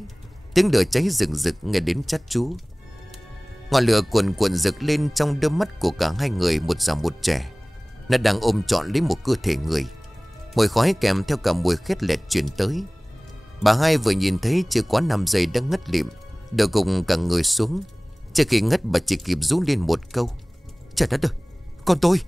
Tiếng lửa cháy rừng rực nghe đến chát chú. Ngọn lửa cuồn cuộn rực lên trong đôi mắt của cả hai người, một già một trẻ. Nó đang ôm trọn lấy một cơ thể người. Mùi khói kèm theo cả mùi khét lẹt chuyển tới. Bà hai vừa nhìn thấy chưa quá 5 giây đang ngất lịm. Đợi cùng cả người xuống. Trước khi ngất bà chỉ kịp rú lên một câu. Trời đất ơi, Con tôi.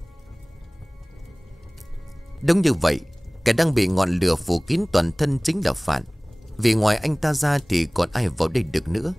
Đúng như vậy, Kẻ đang bị ngọn lửa phủ kín toàn thân chính là Phạn. Vì ngoài anh ta ra thì còn ai vào đây được nữa?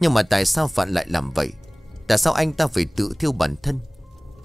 Nhưng mà tại sao Phạn lại làm vậy? Tại sao anh ta phải tự thiêu bản thân?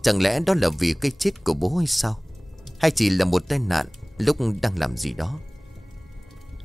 Chẳng lẽ đó là vì cái chết của bố hay sao? Hay chỉ là một tai nạn Lúc đang làm gì đó?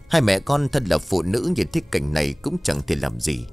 Hai mẹ con thân là phụ nữ nhìn thấy cảnh này cũng chẳng thể làm gì.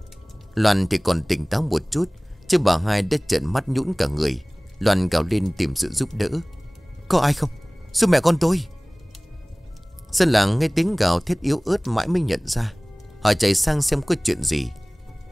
Loan thì còn tỉnh táo một chút, Chứ bà hai đã trợn mắt nhũn cả người. Loan gào lên tìm sự giúp đỡ. Có ai không? Giúp mẹ con tôi. Dân làng nghe tiếng gào thiết yếu ớt mãi mới nhận ra. Họ chạy sang xem có chuyện gì.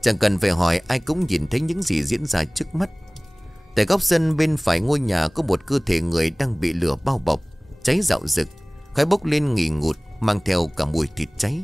Chẳng cần phải hỏi, ai cũng nhìn thấy những gì diễn ra trước mắt. Tại góc sân bên phải ngôi nhà có một cơ thể người đang bị lửa bao bọc, Cháy dạo rực. Khói bốc lên nghỉ ngụt Mang theo cả mùi thịt cháy.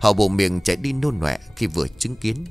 Họ bộ miệng chạy đi nôn nọe khi vừa chứng kiến.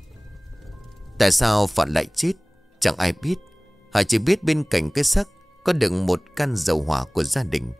Tại sao Phạn lại chết? Chẳng ai biết. Họ chỉ biết bên cạnh cái xác Có đựng một căn dầu hỏa của gia đình.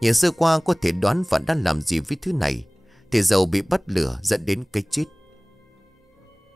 Nhìn sơ qua có thể đoán Phạn đang làm gì với thứ này, Thì dầu bị bắt lửa dẫn đến cái chết.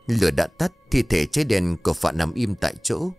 Lửa đã tắt, Thi thể cháy đèn của Phạn nằm im tại chỗ.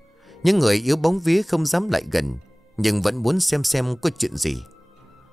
Những người yếu bóng vía không dám lại gần, Nhưng vẫn muốn xem xem có chuyện gì.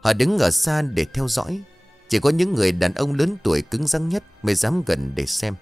Họ đứng ở xa để theo dõi. Chỉ có những người đàn ông lớn tuổi cứng rắn nhất Mới dám gần để xem.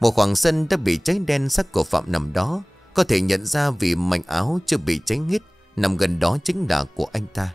Một khoảng sân đã bị cháy đen sắc của Phạm nằm đó. Có thể nhận ra vì mảnh áo chưa bị cháy hết, Nằm gần đó chính là của anh ta.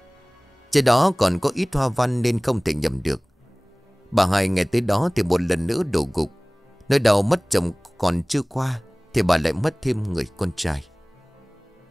Trên đó còn có ít hoa văn nên không thể nhầm được. Bà hai ngày tới đó thì một lần nữa đổ gục. Nơi đầu mất chồng còn chưa qua Thì bà lại mất thêm người con trai.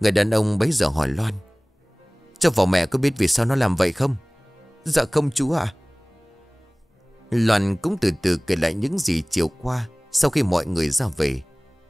Người đàn ông bấy giờ hỏi Loan. Cho vào mẹ có biết vì sao nó làm vậy không? Dạ không chú ạ. Loan cũng từ từ kể lại những gì chiều qua Sau khi mọi người ra về.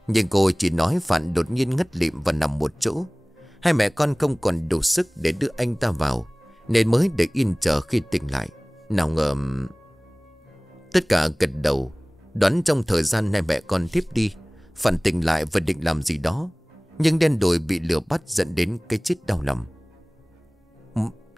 Nhưng cô chỉ nói Phạn đột nhiên ngất lịm và nằm một chỗ. Hai mẹ con không còn đủ sức để đưa anh ta vào, Nên mới để yên chờ khi tỉnh lại. Nào ngờ Tất cả gật đầu, Đoán trong thời gian hai mẹ con tiếp đi Phản tỉnh lại và định làm gì đó. Nhưng đen đồi bị lửa bắt dẫn đến cái chết đau lòng.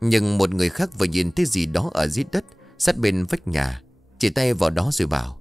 Nhưng một người khác vừa nhìn thấy gì đó ở dưới đất Sát bên vách nhà Chỉ tay vào đó rồi bảo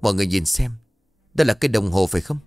Mọi người nhìn xem Đó là cái đồng hồ phải không?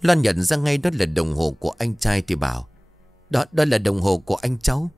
Loan nhận ra ngay đó là đồng hồ của anh trai thì bảo Đó, đó là đồng hồ của anh cháu.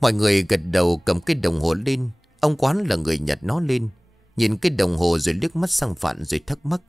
Mọi người gật đầu cầm cái đồng hồ lên Ông quán là người nhặt nó lên Nhìn cái đồng hồ rồi liếc mắt sang Phạn rồi thắc mắc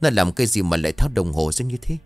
Nó làm cái gì mà lại tháo đồng hồ ra như thế?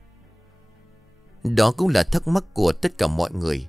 Đó cũng là thắc mắc của tất cả mọi người.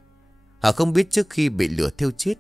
Họ không biết trước khi bị lửa thiêu chết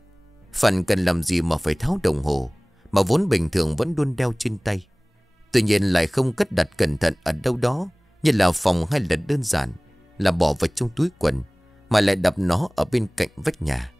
Phần cần làm gì mà phải tháo đồng hồ, Mà vốn bình thường vẫn luôn đeo trên tay. Tuy nhiên lại không cất đặt cẩn thận ở đâu đó, Như là phòng hay là đơn giản, Là bỏ vào trong túi quần, Mà lại đập nó ở bên cạnh vách nhà.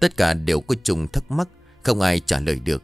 Tất cả đều có chung thắc mắc, Không ai trả lời được.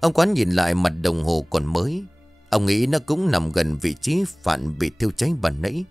Ông quán nhìn lại mặt đồng hồ còn mới Ông nghĩ nó cũng nằm gần vị trí Phạn bị thiêu cháy bàn nãy.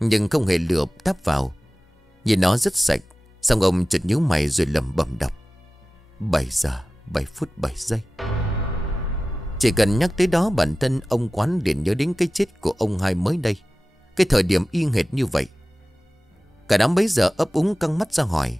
Nhưng không hề lửa táp vào. Nhìn nó rất sạch, Xong ông chợt nhíu mày rồi lầm bầm đọc. 7 giờ 7 phút 7 giây. Chỉ cần nhắc tới đó, bản thân ông quán liền nhớ đến cái chết của ông hai mới đây. Cái thời điểm yên hệt như vậy. Cả đám bấy giờ ấp úng căng mắt ra hỏi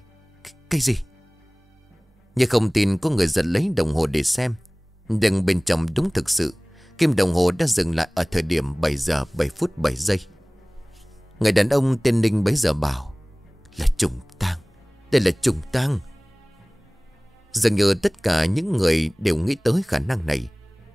Cái gì? Nhưng không tin có người giật lấy đồng hồ để xem. Nhưng bên trong đúng thực sự Kim đồng hồ đã dừng lại ở thời điểm 7 giờ 7 phút 7 giây. Người đàn ông tên Ninh bấy giờ bảo, Là trùng tang Đây là trùng tang. Dường như tất cả những người đều nghĩ tới khả năng này,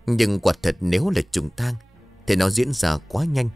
Nhưng quả thật nếu là trùng tang Thì nó diễn ra quá nhanh.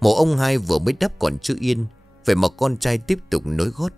Mộ ông hai vừa mới đắp còn chưa yên, Vậy mà con trai tiếp tục nối gót.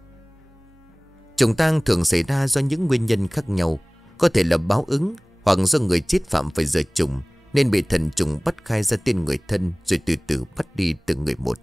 Trùng tang thường xảy ra do những nguyên nhân khác nhau, Có thể là báo ứng Hoặc do người chết phạm phải giờ trùng. Nên bị thần trùng bắt khai ra tên người thân Rồi từ từ bắt đi từng người một.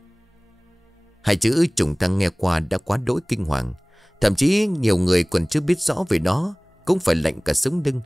Hai chữ trùng tang nghe qua đã quá đỗi kinh hoàng. Thậm chí nhiều người còn chưa biết rõ về nó, Cũng phải lạnh cả sống lưng.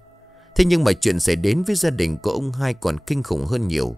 Thế nhưng mà chuyện xảy đến với gia đình của ông hai còn kinh khủng hơn nhiều.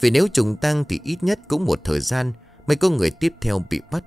Vì nếu trùng tang thì ít nhất cũng một thời gian Mới có người tiếp theo bị bắt.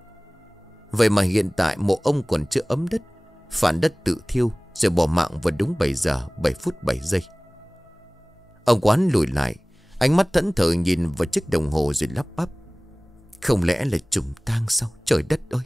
Vậy mà hiện tại mộ ông còn chưa ấm đất, Phản đất tự thiêu, Rồi bỏ mạng vào đúng 7 giờ 7 phút 7 giây. Ông quán lùi lại, Ánh mắt thẫn thờ nhìn vào chiếc đồng hồ rồi lắp bắp. Không lẽ là trùng tang sao? Trời đất ơi!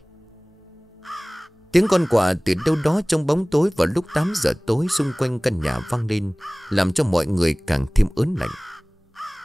Tiếng con quạ từ đâu đó trong bóng tối Vào lúc 8 giờ tối xung quanh căn nhà vang lên, Làm cho mọi người càng thêm ớn lạnh.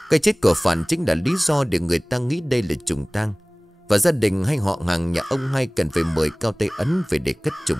Cái chết của Phản chính là lý do để người ta nghĩ đây là trùng tang, và gia đình hay họ hàng nhà ông hai cần phải mời Cao tay Ấn về để cất trùng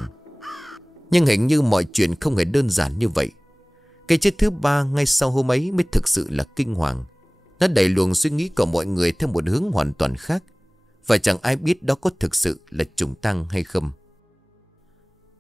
Nhưng hình như mọi chuyện không hề đơn giản như vậy. Cái chết thứ ba ngay sau hôm ấy mới thực sự là kinh hoàng. Nó đẩy luồng suy nghĩ của mọi người theo một hướng hoàn toàn khác. Và chẳng ai biết đó có thực sự là trùng tăng hay không.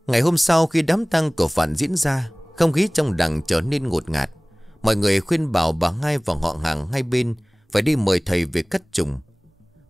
Ngày hôm sau khi đám tang của phản diễn ra, Không khí trong đằng trở nên ngột ngạt. Mọi người khuyên bảo bà hai và họ hàng hai bên Phải đi mời thầy về cắt trùng.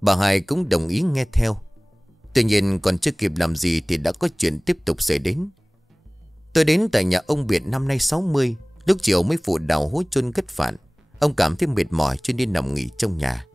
Bà hai cũng đồng ý nghe theo. Tuy nhiên còn chưa kịp làm gì Thì đã có chuyện tiếp tục xảy đến. Tôi đến tại nhà ông Biệt năm nay 60 Lúc chiều mới phụ đào hố chôn cất phản, Ông cảm thấy mệt mỏi cho nên nằm nghỉ trong nhà.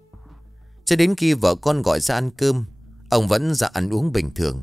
Cho đến khi vợ con gọi ra ăn cơm, Ông vẫn ra ăn uống bình thường.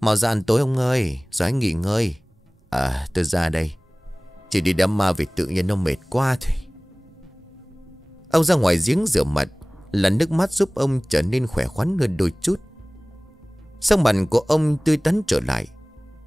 Mau ra ăn tối ông ơi Rồi anh nghỉ ngơi. À tôi ra đây. Chỉ đi đám ma vì tự nhiên nó mệt quá thôi. Ông ra ngoài giếng rửa mặt, là nước mắt giúp ông trở nên khỏe khoắn hơn đôi chút. Sang mặt của ông tươi tắn trở lại,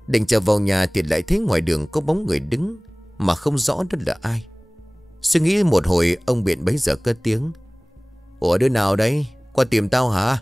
Định trở vào nhà thì lại thấy ngoài đường có bóng người đứng. Mà không rõ đó là ai. Suy nghĩ một hồi, ông biện bấy giờ cất tiếng. Ủa, đứa nào đấy? Qua tìm tao hả?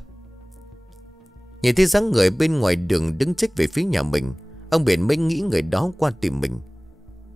Nhìn thấy dáng người bên ngoài đường đứng trách về phía nhà mình, Ông biển mới nghĩ người đó qua tìm mình.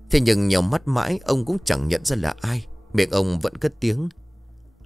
Thế nhưng nhòm mắt mãi, Ông cũng chẳng nhận ra là ai. Miệng ông vẫn cất tiếng.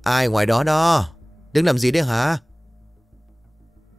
Ai ngoài đó đó? Đứng làm gì đấy hả?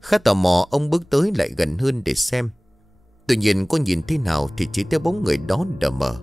Khá tò mò, ông bước tới lại gần hơn để xem. Tuy nhiên, có nhìn thế nào Thì chỉ thấy bóng người đó đờ mờ.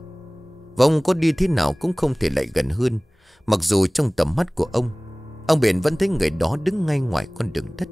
Và ông có đi thế nào cũng không thể lại gần hơn. Mặc dù trong tầm mắt của ông Ông biển vẫn thấy người đó đứng ngay ngoài con đường đất.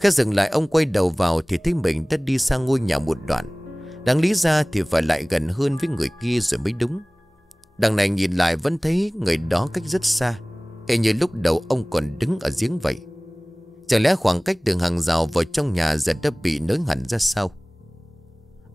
Khi dừng lại, ông quay đầu vào Thì thấy mình đã đi sang ngôi nhà một đoạn. Đáng lý ra thì phải lại gần hơn với người kia rồi mới đúng. Đằng này nhìn lại vẫn thấy người đó cách rất xa E như lúc đầu ông còn đứng ở giếng vậy. Chẳng lẽ khoảng cách đường hàng rào vào trong nhà giờ đã bị nới hẳn ra sao?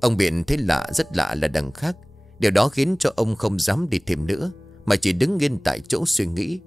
Ông Biện thấy lạ, rất lạ là đằng khác. Điều đó khiến cho ông không dám đi thêm nữa, Mà chỉ đứng yên tại chỗ suy nghĩ,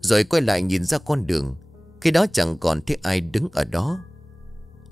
Rồi quay lại nhìn ra con đường. Khi đó chẳng còn thấy ai đứng ở đó.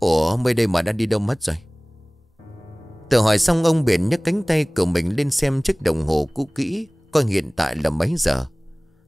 Ủa, mới đây mà đã đi đâu mất rồi? Tự hỏi xong, ông Biển nhấc cánh tay của mình lên xem chiếc đồng hồ cũ kỹ, Coi hiện tại là mấy giờ.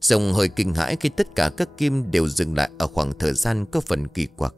Rồng hơi kinh hãi khi tất cả các kim đều dừng lại ở khoảng thời gian có phần kỳ quặc.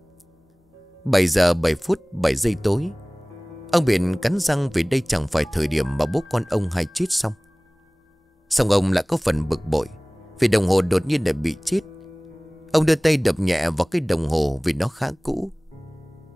7 giờ 7 phút 7 giây tối. Ông Biển cắn răng vì đây chẳng phải thời điểm mà bố con ông hay chết xong. Xong ông lại có phần bực bội, Vì đồng hồ đột nhiên đã bị chết. Ông đưa tay đập nhẹ vào cái đồng hồ vì nó khá cũ.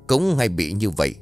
Cũng hay bị như vậy.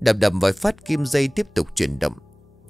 Đập đập vài phát kim dây tiếp tục chuyển động.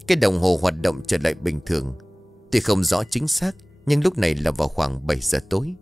Cái đồng hồ hoạt động trở lại bình thường. Tuy không rõ chính xác, Nhưng lúc này là vào khoảng 7 giờ tối.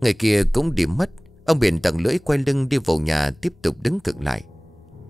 Ngày kia cũng đi mất, Ông biển tặng lưỡi quay lưng đi vào nhà Tiếp tục đứng cực lại.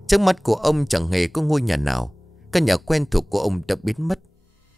Trước mắt của ông chẳng hề có ngôi nhà nào. Căn nhà quen thuộc của ông đã biến mất.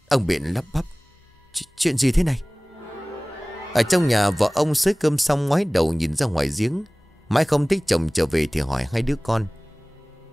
Ông Biện lắp bắp. Chuyện gì thế này? Ở trong nhà, vợ ông xới cơm xong ngoái đầu nhìn ra ngoài giếng. Mãi không thích chồng trở về thì hỏi hai đứa con.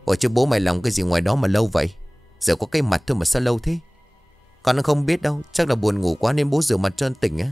Ủa chứ bố mày làm cái gì ngoài đó mà lâu vậy? Giờ có cái mặt thôi mà sao lâu thế? Con nó không biết đâu. Chắc là buồn ngủ quá nên bố rửa mặt cho tỉnh á.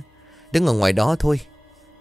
Đứng ở ngoài đó thôi.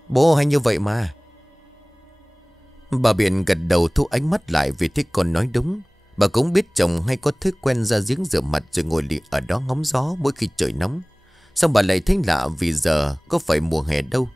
Bố hay như vậy mà. Bà Biện gật đầu thu ánh mắt lại vì thích con nói đúng. Bà cũng biết chồng hay có thói quen ra giếng rửa mặt rồi ngồi lì ở đó ngóng gió mỗi khi trời nóng. Xong bà lại thấy lạ vì giờ có phải mùa hè đâu.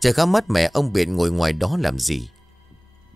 Trời khá mát mẹ ông Biện ngồi ngoài đó làm gì.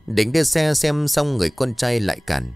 Định đưa xe xem xong người con trai lại cản.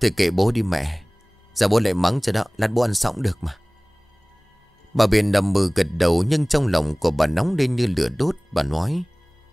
Thì kệ bố đi mẹ. Giờ bố lại mắng cho đó, Lát bố ăn xong được mà. Bà Biện đầm mừ gật đầu Nhưng trong lòng của bà nóng lên như lửa đốt, Bà nói,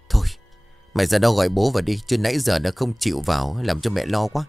Thôi mẹ ra đâu gọi bố vào đi, Chứ nãy giờ nó không chịu vào, Làm cho mẹ lo quá.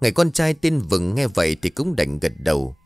Ngày con trai tên Vừng nghe vậy Thì cũng đành gật đầu.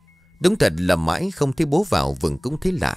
Đúng thật là mãi không thấy bố vào, Vừng cũng thấy lạ.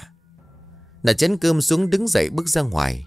Nà chén cơm xuống đứng dậy bước ra ngoài.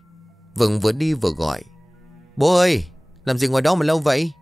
Vừng vừa đi vừa gọi. Bố ơi, Làm gì ngoài đó mà lâu vậy?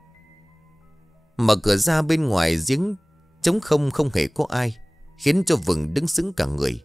Mở cửa ra bên ngoài giếng Trống không không hề có ai, Khiến cho Vừng đứng sững cả người.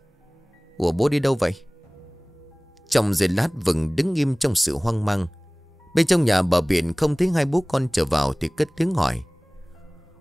Ủa, bố đi đâu vậy? Trong giây lát Vừng đứng im trong sự hoang mang. Bên trong nhà bờ biển không thấy hai bố con trở vào Thì cất tiếng hỏi.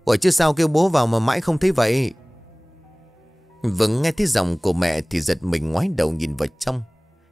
Ủa chứ sao kêu bố vào mà mãi không thấy vậy? Vừng nghe thấy giọng của mẹ Thì giật mình ngoái đầu nhìn vào trong.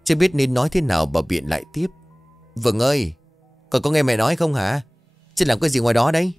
Chưa biết nên nói thế nào bà biện lại tiếp. Vừng ơi còn có nghe mẹ nói không hả? Chứ làm cái gì ngoài đó đấy?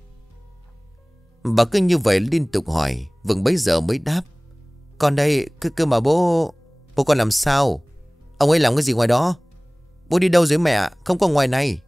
Bà cứ như vậy liên tục hỏi. Vừng bấy giờ mới đáp. Con đây, cứ cứ mà bố Bố con làm sao? Ông ấy làm cái gì ngoài đó? Bố đi đâu dưới mẹ? Không có ngoài này.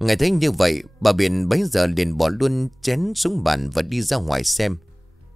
Ngày thấy như vậy, Bà Biển bấy giờ liền bỏ luôn chén xuống bàn Và đi ra ngoài xem.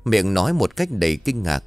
Miệng nói một cách đầy kinh ngạc.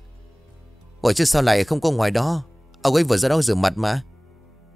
Ủa chứ sao lại không có ngoài đó? Ông ấy vừa ra đó rửa mặt mà.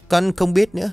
Con không biết nữa.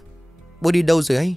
Bố đi đâu rồi ấy?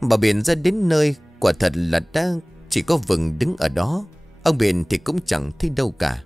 Bà Biển ra đến nơi, Quả thật là đã chỉ có vừng đứng ở đó. Ông Biển thì cũng chẳng thấy đâu cả.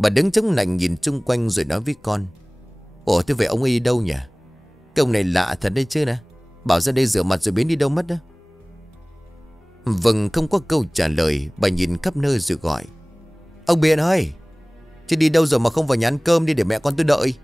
Bà đứng chống lạnh nhìn chung quanh rồi nói với con. Ủa, thế vậy ông ấy đi đâu nhỉ? Cái ông này lạ thật đấy chứ nè. Bảo ra đây rửa mặt rồi biến đi đâu mất đó. Vâng không có câu trả lời, Bà nhìn khắp nơi rồi gọi. Ông biện ơi Chứ đi đâu rồi mà không vào nhà ăn cơm đi để mẹ con tôi đợi?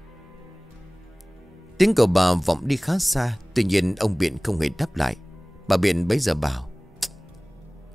Tiếng của bà vọng đi khá xa, Tuy nhiên ông Biện không hề đáp lại. Bà Biện bấy giờ bảo,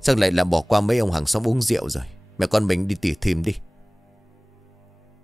Chắc lại là bỏ qua mấy ông hàng xóm uống rượu rồi. Mẹ con mình đi tỉ thêm đi.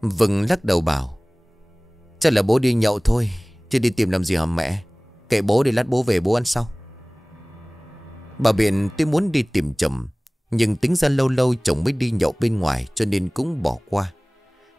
Vừng lắc đầu bảo, Chắc là bố đi nhậu thôi, Chứ đi tìm làm gì hả mẹ? Kệ bố đi, lát bố về bố ăn sau. Bà Biện tuy muốn đi tìm chồng, Nhưng tính ra lâu lâu chồng mới đi nhậu bên ngoài Cho nên cũng bỏ qua.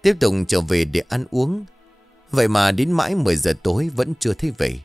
Tiếp tục trở về để ăn uống. Vậy mà đến mãi 10 giờ tối vẫn chưa thấy về.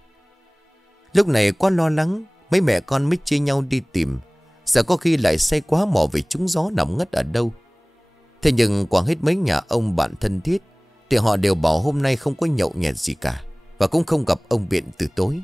Lúc này quá lo lắng, Mấy mẹ con mới chia nhau đi tìm. Sợ có khi lại say quá mò về trúng gió nằm ngất ở đâu. Thế nhưng quảng hết mấy nhà ông bạn thân thiết, Thì họ đều bảo hôm nay không có nhậu nhẹt gì cả Và cũng không gặp ông Biện từ tối.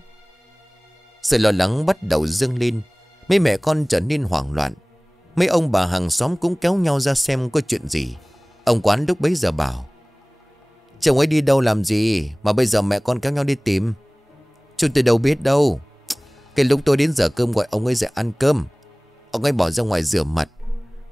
Sự lo lắng bắt đầu dâng lên, Mấy mẹ con trở nên hoảng loạn. Mấy ông bà hàng xóm cũng kéo nhau ra xem có chuyện gì. Ông quán lúc bấy giờ bảo, Chồng ấy đi đâu làm gì Mà bây giờ mẹ con kéo nhau đi tìm? Chúng tôi đâu biết đâu. Cái lúc tôi đến giờ cơm gọi ông ấy dậy ăn cơm. Ông ấy bỏ ra ngoài rửa mặt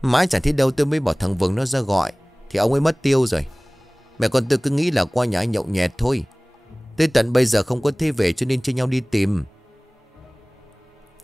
Mãi chẳng thấy đâu, tôi mới bỏ thằng Vừng nó ra gọi. Thì ông ấy mất tiêu rồi. Mẹ con tôi cứ nghĩ là qua nhà nhậu nhẹt thôi. Tới tận bây giờ không có thế về cho nên chia nhau đi tìm.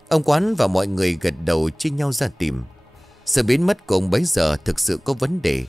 Ông quán và mọi người gật đầu chia nhau ra tìm. Sự biến mất của ông bấy giờ thực sự có vấn đề.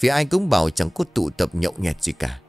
Vì ai cũng bảo chẳng có tụ tập nhậu nhẹt gì cả.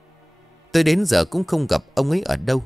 Tới đến giờ cũng không gặp ông ấy ở đâu.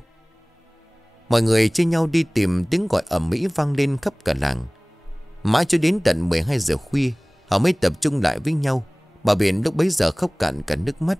Mọi người chia nhau đi tìm, tiếng gọi ẩm mỹ vang lên khắp cả làng. Mãi cho đến tận 12 giờ khuya Họ mới tập trung lại với nhau. Bà Biển lúc bấy giờ khóc cạn cả nước mắt.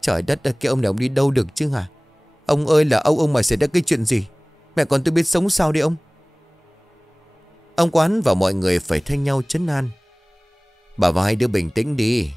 Trời đất cái ông này ông đi đâu được chứ hả? Ông ơi là ông ông mà xảy ra cái chuyện gì? Mẹ con tôi biết sống sao đi ông? Ông quán và mọi người phải thay nhau chấn an. Bà vai đứa bình tĩnh đi.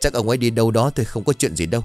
Chắc ông ấy đi đâu đó thôi, không có chuyện gì đâu.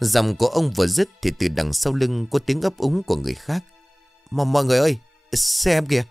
Dòng của ông vừa dứt Thì từ đằng sau lưng có tiếng ấp úng của người khác. Mà mọi người ơi, Xem kìa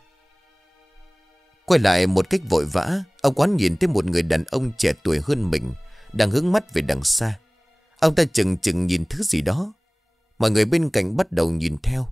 Quay lại một cách vội vã, Ông quán nhìn thấy một người đàn ông trẻ tuổi hơn mình Đang hướng mắt về đằng xa. Ông ta chừng chừng nhìn thứ gì đó. Mọi người bên cạnh bắt đầu nhìn theo.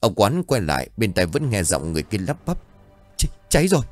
Ông quán quay lại, Bên tai vẫn nghe giọng người kia lắp bắp. Ch, Cháy rồi.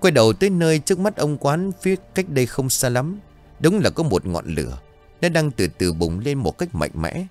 Quay đầu tới nơi trước mắt ông quán, Phía cách đây không xa lắm. Đúng là có một ngọn lửa, Nó đang từ từ bùng lên một cách mạnh mẽ.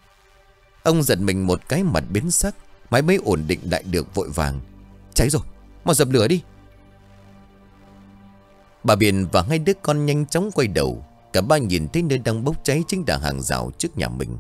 Ông giật mình một cái mặt biến sắc Máy mới ổn định lại được vội vàng. Cháy rồi. Mau dập lửa đi. Bà Biển và hai đứa con nhanh chóng quay đầu. Cả ba nhìn thấy nơi đang bốc cháy chính là hàng rào trước nhà mình.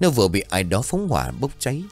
Nó vừa bị ai đó phóng hỏa bốc cháy.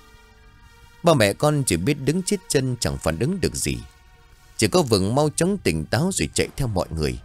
Ba mẹ con chỉ biết đứng chết chân chẳng phản ứng được gì. Chỉ có vừng mau chóng tỉnh táo rồi chạy theo mọi người.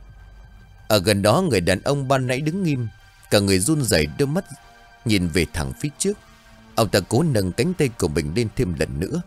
Ở gần đó, người đàn ông ban nãy đứng nghiêm Cả người run rẩy, đôi mắt Nhìn về thẳng phía trước. Ông ta cố nâng cánh tay của mình lên thêm lần nữa.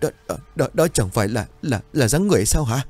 Đó, đó, đó, đó chẳng phải là là là dáng người sao hả?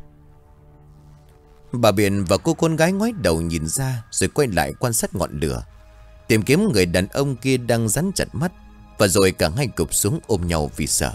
Bà Biển và cô con gái ngoái đầu nhìn ra Rồi quay lại quan sát ngọn lửa. Tìm kiếm người đàn ông kia đang rắn chặt mắt Và rồi cả hai cụp xuống ôm nhau vì sợ.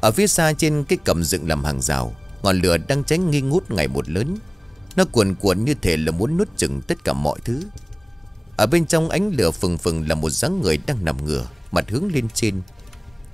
Ở phía xa trên cái cầm dựng làm hàng rào Ngọn lửa đang cháy nghi ngút ngày một lớn. Nó cuồn cuộn như thể là muốn nuốt chừng tất cả mọi thứ. Ở bên trong ánh lửa phừng phừng là một dáng người đang nằm ngửa Mặt hướng lên trên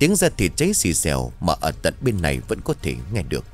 Tiếng da thịt cháy xì xèo Mà ở tận bên này vẫn có thể nghe được.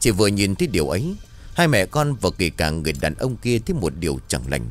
Chỉ vừa nhìn thấy điều ấy, Hai mẹ con và kể cả người đàn ông kia thấy một điều chẳng lành.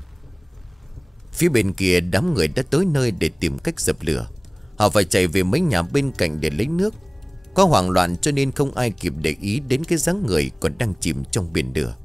Phía bên kia đám người đã tới nơi để tìm cách dập lửa. Họ phải chạy về mấy nhà bên cạnh để lấy nước. Có hoảng loạn cho nên không ai kịp để ý đến cái dáng người còn đang chìm trong biển lửa.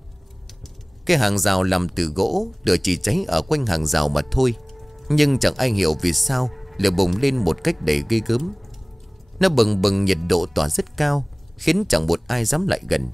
Cái hàng rào làm từ gỗ, Lửa chỉ cháy ở quanh hàng rào mà thôi. Nhưng chẳng ai hiểu vì sao Lửa bùng lên một cách đầy ghê gớm. Nó bừng bừng nhiệt độ tỏa rất cao Khiến chẳng một ai dám lại gần.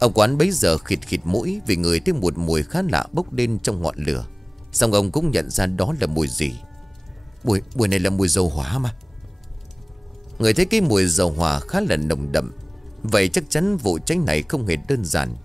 Ông quán bấy giờ khịt khịt mũi Vì người thấy một mùi khá lạ bốc lên trong ngọn lửa. Xong ông cũng nhận ra đó là mùi gì. Mùi, mùi này là mùi dầu hỏa mà. Người thấy cái mùi dầu hỏa khá là nồng đậm. Vậy chắc chắn vụ cháy này không hề đơn giản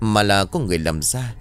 Mà là có người làm ra.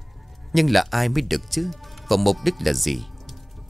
Nhưng là ai mới được chứ? Và mục đích là gì?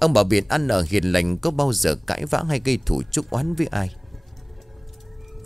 Ông bảo biển ăn ở hiền lành Có bao giờ cãi vã hay gây thủ chúc oán với ai?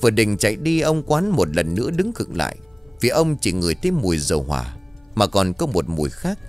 Vừa định chạy đi, Ông quán một lần nữa đứng cực lại. Vì ông chỉ ngửi thấy mùi dầu hỏa, Mà còn có một mùi khác,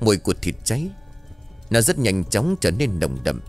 Mùi của thịt cháy. Nó rất nhanh chóng trở nên nồng đậm.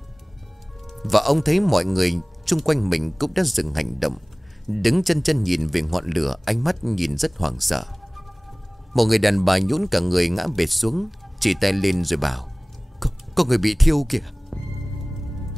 Và ông thấy mọi người xung quanh mình cũng đã dừng hành động. Đứng chân chân nhìn về ngọn lửa, Ánh mắt nhìn rất hoảng sợ. Một người đàn bà nhũn cả người ngã bệt xuống, Chỉ tay lên rồi bảo có, người bị thiêu kìa.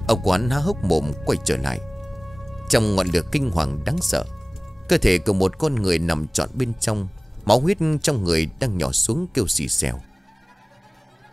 Ông quán há hốc mồm quay trở lại. Trong ngọn lửa kinh hoàng đáng sợ Cơ thể của một con người nằm trọn bên trong Máu huyết trong người đang nhỏ xuống kêu xì xèo.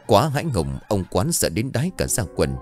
Quá hãi ngùng Ông quán sợ đến đái cả ra quần.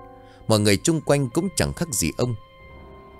Mọi người chung quanh cũng chẳng khác gì ông.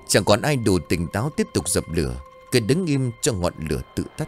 Chẳng còn ai đủ tỉnh táo tiếp tục dập lửa Cứ đứng im cho ngọn lửa tự tắt.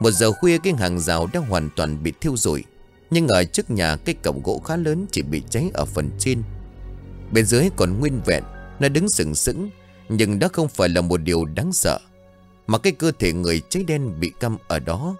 Một giờ khuya cái hàng rào đã hoàn toàn bị thiêu rụi. Nhưng ở trước nhà, cái cổng gỗ khá lớn chỉ bị cháy ở phần trên. Bên dưới còn nguyên vẹn, Nó đứng sừng sững, Nhưng đó không phải là một điều đáng sợ, Mà cái cơ thể người cháy đen bị căm ở đó.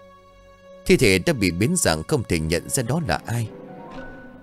Thi thể đã bị biến dạng không thể nhận ra đó là ai.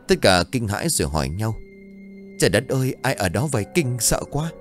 Tất cả kinh hãi rồi hỏi nhau. Trời đất ơi, ai ở đó vậy? Kinh sợ quá.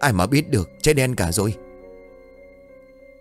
Ai mà biết được, cháy đen cả rồi.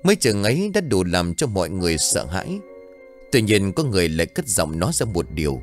Mấy chừng ấy đã đủ làm cho mọi người sợ hãi. Tuy nhiên có người lại cất giọng nói ra một điều.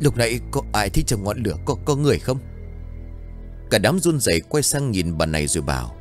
Lúc nãy có ai thấy trong ngọn lửa có, có người không? Cả đám run rẩy quay sang nhìn bà này rồi bảo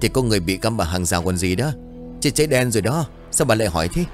Thì có người bị cắm vào hàng rào còn gì đó? Chết cháy đen rồi đó Sao bà lại hỏi thế?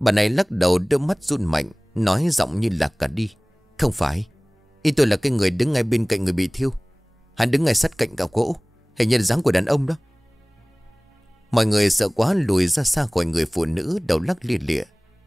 Bà này lắc đầu đôi mắt run mạnh Nói giọng như là cả đi Không phải Ý tôi là cái người đứng ngay bên cạnh người bị thiêu. Hắn đứng ngay sát cạnh cào gỗ Hình như là dáng của đàn ông đó. Mọi người sợ quá lùi ra xa khỏi người phụ nữ Đầu lắc lia lịa.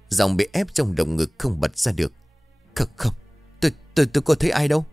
Dòng bị ép trong động ngực không bật ra được. Không không Tôi tôi tôi có thấy ai đâu.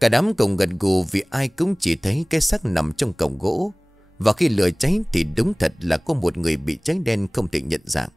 Cả đám cùng gần gù vì ai cũng chỉ thấy cái xác nằm trong cổng gỗ. Và khi lửa cháy thì đúng thật là có một người bị cháy đen không thể nhận dạng.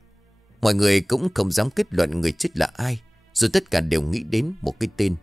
Mọi người cũng không dám kết luận người chết là ai Rồi tất cả đều nghĩ đến một cái tên.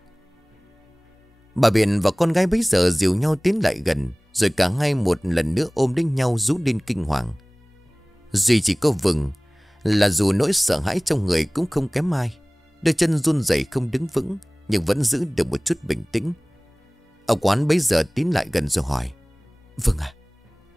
Bà Biển và con gái bấy giờ dìu nhau tiến lại gần, Rồi cả hai một lần nữa ôm đến nhau rú lên kinh hoàng. Duy chỉ có vừng là dù nỗi sợ hãi trong người cũng không kém ai. Đôi chân run rẩy không đứng vững Nhưng vẫn giữ được một chút bình tĩnh. Ông quán bấy giờ tiến lại gần rồi hỏi Vâng à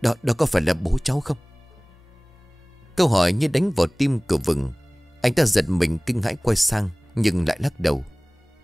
Đó, đó có phải là bố cháu không? Câu hỏi như đánh vào tim của Vừng Anh ta giật mình kinh hãi quay sang Nhưng lại lắc đầu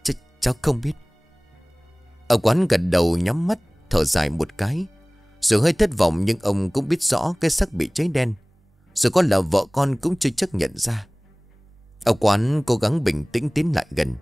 Ch Cháu không biết. Ông quán gật đầu nhắm mắt Thở dài một cái Dù hơi thất vọng nhưng ông cũng biết rõ Cái sắc bị cháy đen. Dù có là vợ con cũng chưa chắc nhận ra. Ông quán cố gắng bình tĩnh tiến lại gần.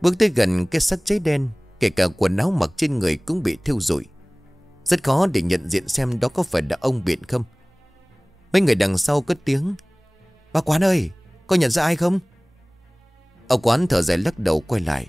Bước tới gần cái xác cháy đen, Kể cả quần áo mặc trên người cũng bị thiêu rụi. Rất khó để nhận diện xem đó có phải là ông Biện không. Mấy người đằng sau cất tiếng Bà quán ơi, Có nhận ra ai không? Ông quán thở dài lắc đầu quay lại,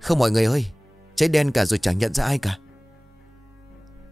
Không mọi người ơi, Cháy đen cả rồi chẳng nhận ra ai cả.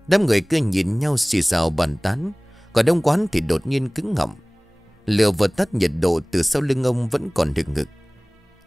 Đám người cứ nhìn nhau xì xào bàn tán. Còn đông quán thì đột nhiên cứng ngậm Lửa vượt tắt nhiệt độ từ sau lưng ông vẫn còn được ngực.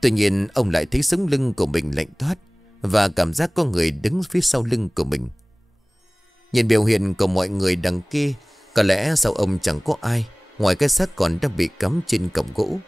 Tuy nhiên, ông lại thấy sống lưng của mình lạnh toát Và cảm giác có người đứng phía sau lưng của mình. Nhìn biểu hiện của mọi người đằng kia, Có lẽ sau ông chẳng có ai Ngoài cái xác còn đang bị cắm trên cổng gỗ.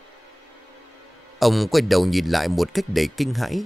Ông quay đầu nhìn lại một cách đầy kinh hãi.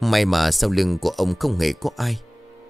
May mà sau lưng của ông không hề có ai.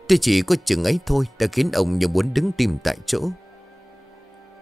Tuy chỉ có chừng ấy thôi Đã khiến ông như muốn đứng tim tại chỗ.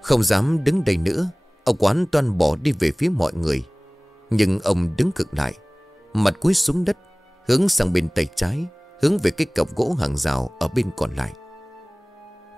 Không dám đứng đây nữa, Ông quán toan bỏ đi về phía mọi người. Nhưng ông đứng cực lại, Mặt cúi xuống đất, Hướng sang bên tay trái, Hướng về cái cọc gỗ hàng rào ở bên còn lại.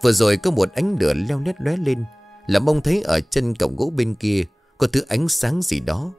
Vừa rồi có một ánh lửa leo nét lóe lên, Làm ông thấy ở chân cổng gỗ bên kia Có thứ ánh sáng gì đó.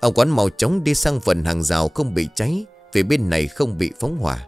Ông quán màu chóng đi sang phần hàng rào không bị cháy, Vì bên này không bị phóng hỏa.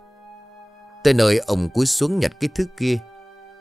Tới nơi ông cúi xuống nhặt cái thứ kia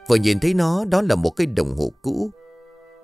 Vừa nhìn thấy nó, đó là một cái đồng hồ cũ.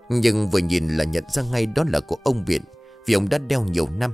Nhưng vừa nhìn là nhận ra ngay đó là của ông viện, Vì ông đã đeo nhiều năm.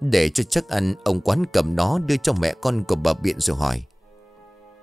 Để cho chắc ăn, Ông quán cầm nó đưa cho mẹ con của bà Biện rồi hỏi,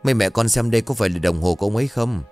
Mấy mẹ con xem đây có phải là đồng hồ của ông ấy không?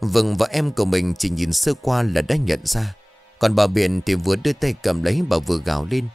Vâng và em của mình chỉ nhìn sơ qua là đã nhận ra. Còn bà Biện thì vừa đưa tay cầm lấy, bà vừa gào lên,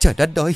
Trời đất ơi,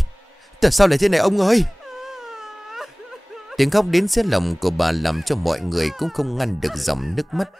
Tại sao lại thế này ông ơi? Tiếng khóc đến xé lòng của bà làm cho mọi người cũng không ngăn được dòng nước mắt.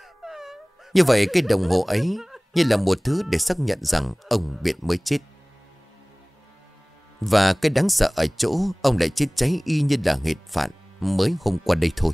Như vậy cái đồng hồ ấy như là một thứ để xác nhận rằng ông Biện mới chết. Và cái đáng sợ ở chỗ ông lại chết cháy y như là nghệt phản mới hôm qua đây thôi.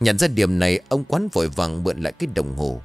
Nhận ra điểm này, ông quán vội vàng mượn lại cái đồng hồ.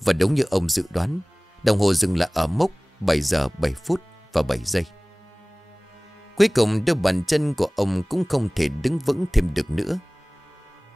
Và đúng như ông dự đoán, Đồng hồ dừng lại ở mốc 7 giờ 7 phút và 7 giây. Cuối cùng đôi bàn chân của ông cũng không thể đứng vững thêm được nữa.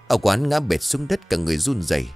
Ông quán ngã bệt xuống đất, cả người run rẩy,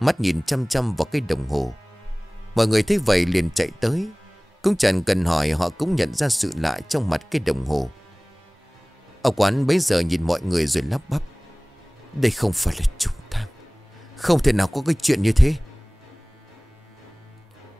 Mắt nhìn chăm chăm vào cái đồng hồ. Mọi người thấy vậy liền chạy tới. Cũng chẳng cần hỏi, họ cũng nhận ra sự lạ trong mặt cái đồng hồ. Ông quán bấy giờ nhìn mọi người rồi lắp bắp. Đây không phải là trùng tang Không thể nào có cái chuyện như thế.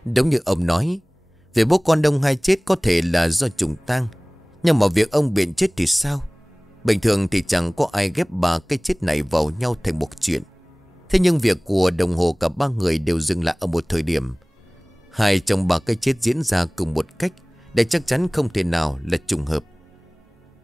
Đúng như ông nói, Về bố con đông hai chết có thể là do trùng tang nhưng mà việc ông biện chết thì sao? Bình thường thì chẳng có ai ghép ba cái chết này vào nhau thành một chuyện. Thế nhưng việc của đồng hồ cả ba người đều dừng lại ở một thời điểm. Hai trong ba cái chết diễn ra cùng một cách Để chắc chắn không thể nào là trùng hợp.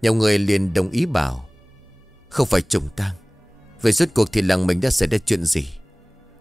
Nhiều người liền đồng ý bảo, Không phải trùng tang. Về suốt cuộc thì làng mình đã xảy ra chuyện gì?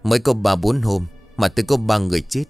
Mới có ba bốn hôm Mà tới có ba người chết.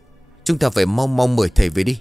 Chúng ta phải mau mau mời thầy về đi.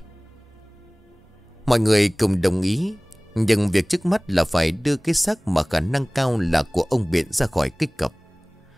Mọi người cùng đồng ý. Nhưng việc trước mắt là phải đưa cái xác mà khả năng cao là của ông Biện ra khỏi kích cập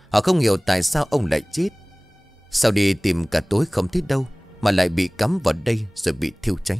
Họ không hiểu tại sao ông lại chết. Sao đi tìm cả tối không thấy đâu, Mà lại bị cắm vào đây rồi bị thiêu cháy.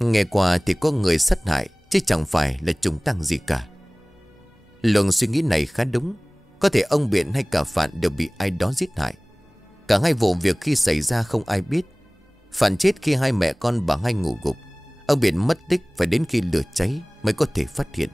Nghe qua thì có người sát hại, Chứ chẳng phải là trùng tăng gì cả. Luồng suy nghĩ này khá đúng. Có thể ông Biện hay cả Phạn đều bị ai đó giết hại. Cả hai vụ việc khi xảy ra không ai biết. Phản chết khi hai mẹ con bà hai ngủ gục. Ông Biện mất tích phải đến khi lửa cháy Mới có thể phát hiện.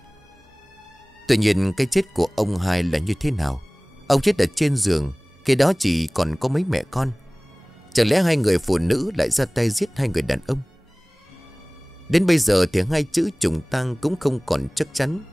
Tuy nhiên, cái chết của ông hai là như thế nào? Ông chết ở trên giường, Khi đó chỉ còn có mấy mẹ con. Chẳng lẽ hai người phụ nữ lại ra tay giết hai người đàn ông? Đến bây giờ thì hai chữ trùng tang cũng không còn chắc chắn,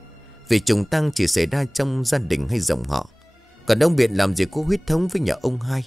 Vì trùng tang chỉ xảy ra trong gia đình hay dòng họ. Còn ông Biện làm gì có huyết thống với nhà ông hai?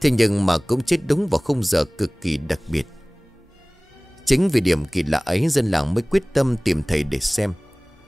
Thế nhưng mà cũng chết đúng vào khung giờ cực kỳ đặc biệt. Chính vì điểm kỳ lạ ấy, dân làng mới quyết tâm tìm thầy để xem.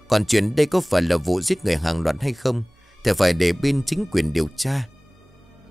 Còn chuyện đây có phải là vụ giết người hàng loạt hay không, Thì phải để bên chính quyền điều tra.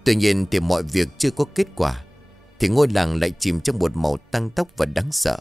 Tuy nhiên thì mọi việc chưa có kết quả, Thì ngôi làng lại chìm trong một màu tăng tóc và đáng sợ.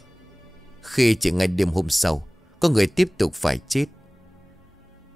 Khi chỉ ngay đêm hôm sau, Có người tiếp tục phải chết.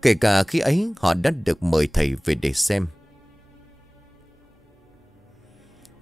Kể cả khi ấy, họ đã được mời thầy về để xem.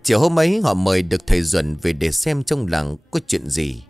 Chiều hôm ấy họ mời được thầy Duẩn về để xem trong làng có chuyện gì.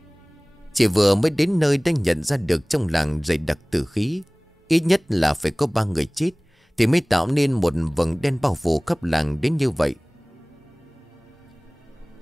Chỉ vừa mới đến nơi đã nhận ra được trong làng dày đặc tử khí. Ít nhất là phải có ba người chết thì mới tạo nên một vầng đen bao phủ khắp làng đến như vậy.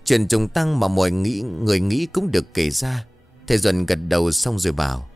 Chuyện trùng tăng mà mọi nghĩ, người nghĩ cũng được kể ra. Thầy Duẩn gật đầu xong rồi bảo.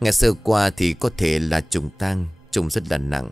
ngày xưa qua thì có thể là trùng tăng, trùng rất là nặng.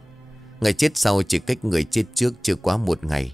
ngày chết sau chỉ cách người chết trước chưa quá một ngày.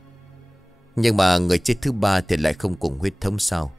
Nhưng mà người chết thứ ba thì lại không cùng huyết thống sao?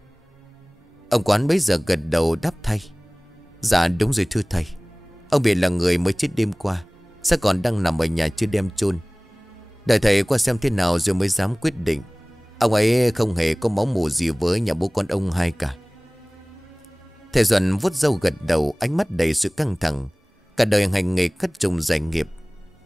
Ông quán bấy giờ gật đầu đáp thay. Dạ đúng rồi thưa thầy. Ông biết là người mới chết đêm qua, Sao còn đang nằm ở nhà chưa đem chôn? Đợi thầy qua xem thế nào rồi mới dám quyết định. Ông ấy không hề có máu mù gì với nhà bố con ông hai cả. Thầy Duẩn vuốt râu gật đầu, Ánh mắt đầy sự căng thẳng. Cả đời hành nghề cắt trùng giải nghiệp.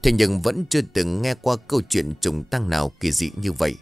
Thế nhưng vẫn chưa từng nghe qua câu chuyện trùng tăng nào kỳ dị như vậy.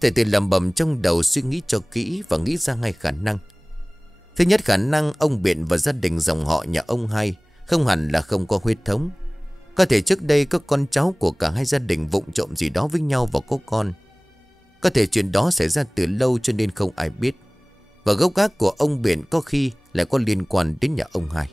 Thầy tự lầm bầm trong đầu suy nghĩ cho kỹ và nghĩ ra hai khả năng. Thứ nhất khả năng ông Biện và gia đình dòng họ nhà ông hai không hẳn là không có huyết thống. Có thể trước đây có con cháu của cả hai gia đình vụng trộm gì đó với nhau và có con. Có thể chuyện đó xảy ra từ lâu cho nên không ai biết. Và gốc gác của ông Biện có khi lại có liên quan đến nhà ông hai.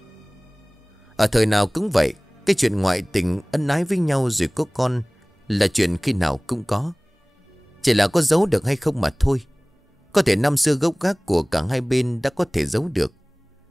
Ở thời nào cũng vậy, cái chuyện ngoại tình ân ái với nhau rồi có con là chuyện khi nào cũng có. Chỉ là có giấu được hay không mà thôi. Có thể năm xưa gốc gác của cả hai bên đã có thể giấu được.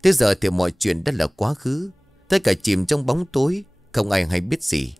Thế giờ thì mọi chuyện đã là quá khứ. Tất cả chìm trong bóng tối, Không ai hay biết gì.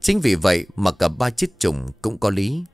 Chính vì vậy mà cả ba chiếc trùng cũng có lý.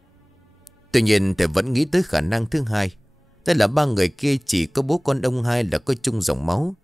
Tuy nhiên thầy vẫn nghĩ tới khả năng thứ hai. Đây là ba người kia chỉ có bố con ông hai là có chung dòng máu.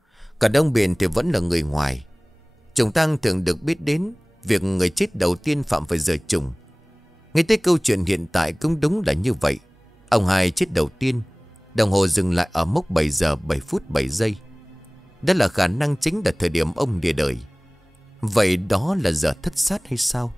Cả đông biển thì vẫn là người ngoài. Trùng tăng thường được biết đến Việc người chết đầu tiên phạm phải giờ trùng ngay tới câu chuyện hiện tại cũng đúng là như vậy. Ông hai chết đầu tiên, Đồng hồ dừng lại ở mốc 7 giờ 7 phút 7 giây. Đó là khả năng chính là thời điểm ông đi đời. Vậy đó là giờ thất sát hay sao?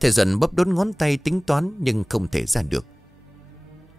Thầy dần bấp đốt ngón tay tính toán Nhưng không thể ra được.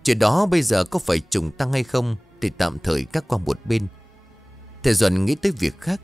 Chuyện đó bây giờ có phải trùng tăng hay không Thì tạm thời các qua một bên. Thầy dần nghĩ tới việc khác.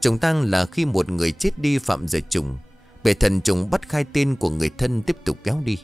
Trùng tăng là khi một người chết đi phạm giờ trùng về thần trùng bắt khai tên của người thân tiếp tục kéo đi.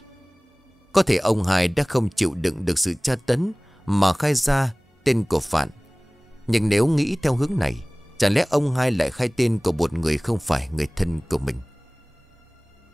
Có thể ông Hải đã không chịu đựng được sự tra tấn Mà khai ra tên của Phạn. Nhưng nếu nghĩ theo hướng này, Chẳng lẽ ông hai lại khai tên của một người không phải người thân của mình?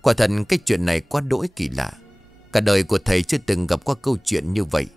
Quả thật, cái chuyện này quá đỗi kỳ lạ. Cả đời của thầy chưa từng gặp qua câu chuyện như vậy.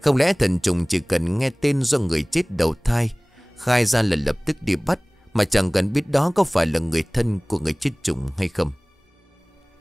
Không lẽ thần trùng chỉ cần nghe tên do người chết đầu thai, Khai ra là lập tức đi bắt mà chẳng cần biết đó có phải là người thân của người chết trùng hay không.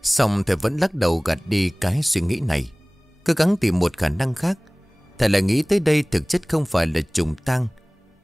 Xong thầy vẫn lắc đầu gạt đi cái suy nghĩ này. Cứ gắng tìm một khả năng khác. Thầy lại nghĩ tới đây thực chất không phải là trùng tăng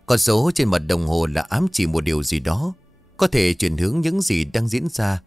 Con số trên mặt đồng hồ là ám chỉ một điều gì đó. Có thể chuyển hướng những gì đang diễn ra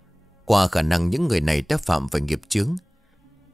Qua khả năng những người này đã phạm phải nghiệp chướng.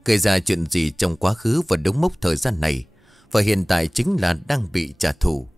Gây ra chuyện gì trong quá khứ và đúng mốc thời gian này Và hiện tại chính là đang bị trả thù.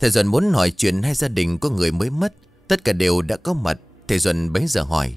Thầy Duẩn muốn hỏi chuyện hai gia đình có người mới mất, Tất cả đều đã có mặt. Thầy Duẩn bấy giờ hỏi,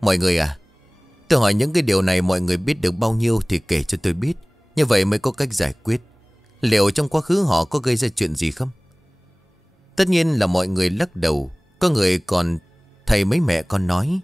Mọi người à Tôi hỏi những cái điều này mọi người biết được bao nhiêu Thì kể cho tôi biết. Như vậy mới có cách giải quyết. Liệu trong quá khứ họ có gây ra chuyện gì không? Tất nhiên là mọi người lắc đầu. Có người còn Thầy mấy mẹ con nói,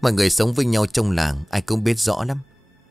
Mọi người sống với nhau trong làng, Ai cũng biết rõ lắm.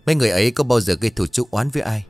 Mấy người ấy có bao giờ gây thù chúc oán với ai?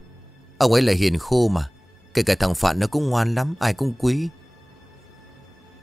Ông ấy là hiền khô mà. Kể cả thằng Phạn nó cũng ngoan lắm, Ai cũng quý.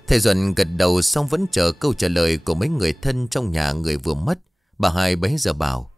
Thầy Duẩn gật đầu xong vẫn chờ câu trả lời Của mấy người thân trong nhà người vừa mất. Bà hai bấy giờ bảo,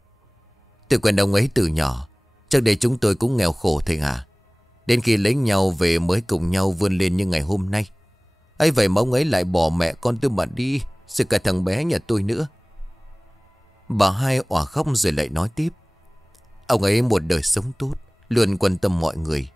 Tôi quen ông ấy từ nhỏ, Trước đây chúng tôi cũng nghèo khổ thầy à Đến khi lấy nhau về mới cùng nhau vươn lên như ngày hôm nay. Ấy vậy mà ông ấy lại bỏ mẹ con tôi mà đi Rồi cả thằng bé nhà tôi nữa. Bà hai òa khóc rồi lại nói tiếp, Ông ấy một đời sống tốt, Luôn quan tâm mọi người.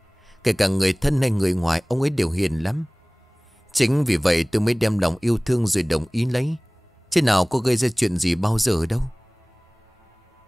Kể cả người thân hay người ngoài, Ông ấy đều hiền lắm. Chính vì vậy tôi mới đem lòng yêu thương rồi đồng ý lấy. Chứ nào có gây ra chuyện gì bao giờ đâu.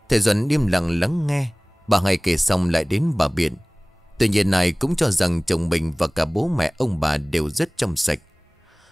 Thầy Duẩn im lặng lắng nghe. Bà hai kể xong lại đến bà Biện. Tuy nhiên này cũng cho rằng chồng mình và cả bố mẹ ông bà đều rất trong sạch.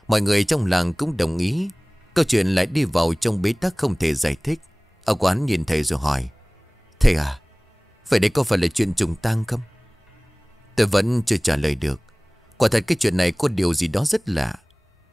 Mọi người trong làng cũng đồng ý. Câu chuyện lại đi vào trong bế tắc không thể giải thích. Ở quán nhìn thầy rồi hỏi. Thầy à Vậy đây có phải là chuyện trùng tang không? Tôi vẫn chưa trả lời được. Quả thật cái chuyện này có điều gì đó rất lạ.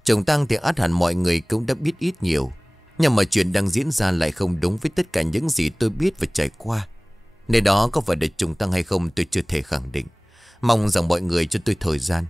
Trùng tăng thì át hẳn mọi người cũng đã biết ít nhiều. Nhưng mà chuyện đang diễn ra lại không đúng với tất cả những gì tôi biết và trải qua. Nơi đó có phải là trùng tăng hay không tôi chưa thể khẳng định. Mong rằng mọi người cho tôi thời gian.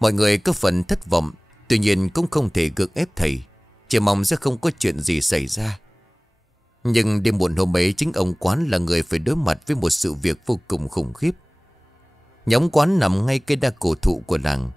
Mọi người có phần thất vọng, Tuy nhiên cũng không thể gượng ép thầy. Chỉ mong sẽ không có chuyện gì xảy ra. Nhưng đêm muộn hôm ấy Chính ông quán là người phải đối mặt Với một sự việc vô cùng khủng khiếp. Nhóm quán nằm ngay cây đa cổ thụ của làng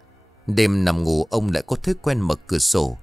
Đêm nằm ngủ, ông lại có thói quen mở cửa sổ.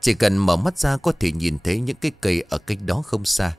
Chỉ cần mở mắt ra có thể nhìn thấy những cái cây ở cách đó không xa.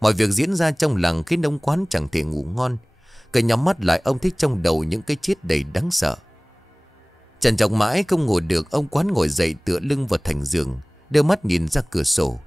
Mọi việc diễn ra trong làng khiến ông quán chẳng thể ngủ ngon. Cứ nhắm mắt lại ông thích trong đầu những cái chết đầy đáng sợ. Trần trọng mãi không ngồi được, Ông quán ngồi dậy tựa lưng vào thành giường, Đưa mắt nhìn ra cửa sổ.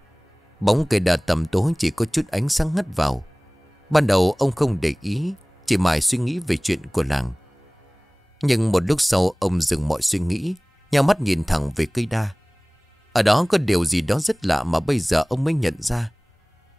Bóng cây đà tầm tối chỉ có chút ánh sáng hắt vào. Ban đầu ông không để ý chỉ mãi suy nghĩ về chuyện của làng Nhưng một lúc sau, ông dừng mọi suy nghĩ nhau mắt nhìn thẳng về cây đa Ở đó có điều gì đó rất lạ mà bây giờ ông mới nhận ra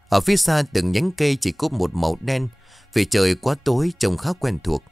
Ở phía xa từng nhánh cây chỉ có một màu đen, Vì trời quá tối trông khá quen thuộc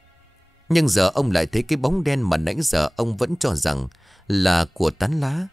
nhưng giờ ông lại thấy cái bóng đen mà nãy giờ ông vẫn cho rằng là của tán lá.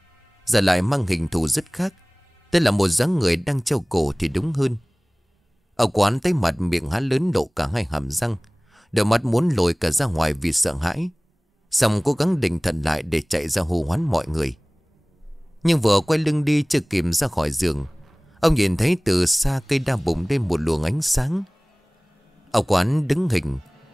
Giờ lại mang hình thù rất khác. tức là một dáng người đang treo cổ thì đúng hơn. Ở quán thấy mặt miệng há lớn độ cả hai hàm răng. Đôi mắt muốn lồi cả ra ngoài vì sợ hãi. Xong cố gắng định thần lại để chạy ra hô hoán mọi người. Nhưng vừa quay lưng đi chưa kịp ra khỏi giường. Ông nhìn thấy từ xa cây đa bụng lên một luồng ánh sáng. Ở quán đứng hình,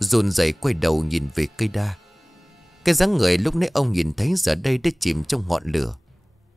run rẩy quay đầu nhìn về cây đa Cái dáng người lúc nãy ông nhìn thấy giờ đây đã chìm trong ngọn lửa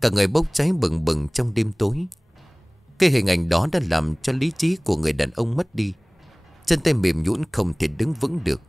Cả người bốc cháy bừng bừng trong đêm tối cái hình ảnh đó đã làm cho lý trí của người đàn ông mất đi. Chân tay mềm nhũn không thể đứng vững được.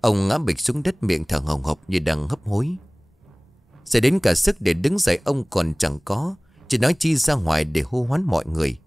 Ông ngã bịch xuống đất miệng thở hồng hộc như đang hấp hối. Sẽ đến cả sức để đứng dậy ông còn chẳng có, Chỉ nói chi ra ngoài để hô hoán mọi người.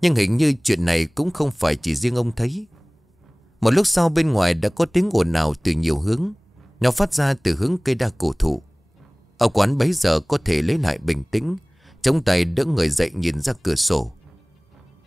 Nhưng hình như chuyện này cũng không phải chỉ riêng ông thấy. Một lúc sau bên ngoài đã có tiếng ồn nào từ nhiều hướng. Nó phát ra từ hướng cây đa cổ thụ. Ở quán bấy giờ có thể lấy lại bình tĩnh. Chống tay đỡ người dậy nhìn ra cửa sổ.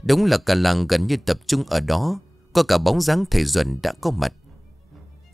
Đúng là cả làng gần như tập trung ở đó, Có cả bóng dáng thầy Duẩn đã có mặt.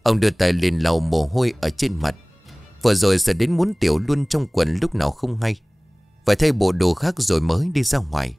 Ông đưa tay lên lau mồ hôi ở trên mặt. Vừa rồi sẽ đến muốn tiểu luôn trong quần lúc nào không hay. Phải thay bộ đồ khác rồi mới đi ra ngoài.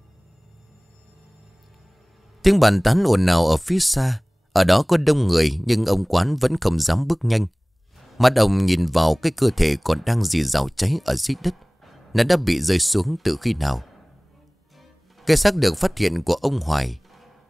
Tiếng bàn tán ồn ào ở phía xa, ở đó có đông người nhưng ông quán vẫn không dám bước nhanh. Mắt ông nhìn vào cái cơ thể còn đang dì rào cháy ở dưới đất. Nó đã bị rơi xuống từ khi nào. Cái xác được phát hiện của ông Hoài.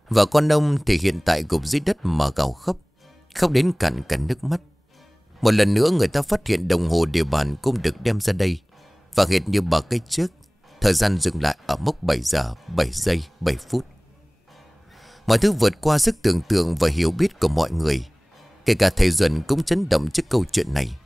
Và con ông thì hiện tại gục dưới đất mà gào khóc. Khóc đến cạn cả nước mắt. Một lần nữa người ta phát hiện đồng hồ địa bàn cũng được đem ra đây. Và hệt như bà cây trước. Thời gian dừng lại ở mốc 7 giờ 7 giây 7 phút. Mọi thứ vượt qua sức tưởng tượng và hiểu biết của mọi người, Kể cả thầy Duẩn cũng chấn động trước câu chuyện này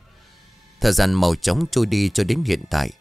Thời gian màu chóng trôi đi cho đến hiện tại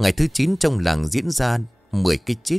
Ngày thứ 9 trong làng diễn ra 10 cái chết.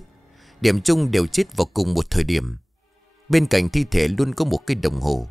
Điểm chung đều chết vào cùng một thời điểm. Bên cạnh thi thể luôn có một cái đồng hồ.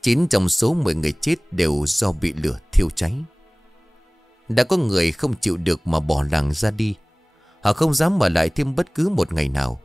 9 trong số 10 người chết đều do bị lửa thiêu cháy. Đã có người không chịu được mà bỏ làng ra đi. Họ không dám mà lại thêm bất cứ một ngày nào.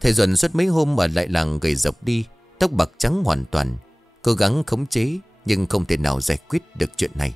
Thầy Duẩn suốt mấy hôm ở lại làng gầy dọc đi, Tóc bạc trắng hoàn toàn, Cố gắng khống chế Nhưng không thể nào giải quyết được chuyện này.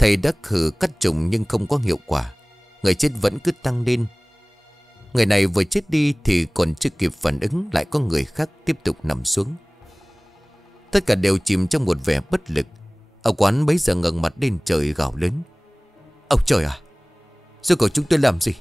Thầy đã khử cắt trùng nhưng không có hiệu quả. Người chết vẫn cứ tăng lên. Người này vừa chết đi Thì còn chưa kịp phản ứng, Lại có người khác tiếp tục nằm xuống. Tất cả đều chìm trong một vẻ bất lực. Ông quán bấy giờ ngẩng mặt lên trời gào lớn. Ông trời à Rồi cậu chúng tôi làm gì?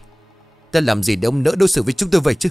Ta làm gì để ông nỡ đối xử với chúng tôi vậy chứ?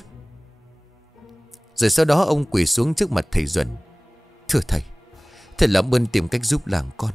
Rồi sau đó ông quỳ xuống trước mặt thầy Duẩn. Thưa thầy Thầy làm ơn tìm cách giúp làng con.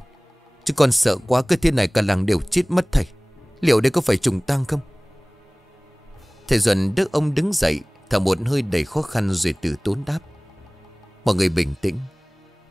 Chứ con sợ quá, cái thiên này cả làng đều chết mất thầy. Liệu đây có phải trùng tang không? Thầy Duẩn đỡ ông đứng dậy, Thở một hơi đầy khó khăn rồi từ tốn đáp. Mọi người bình tĩnh.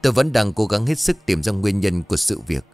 Tôi vẫn đang cố gắng hết sức tìm ra nguyên nhân của sự việc.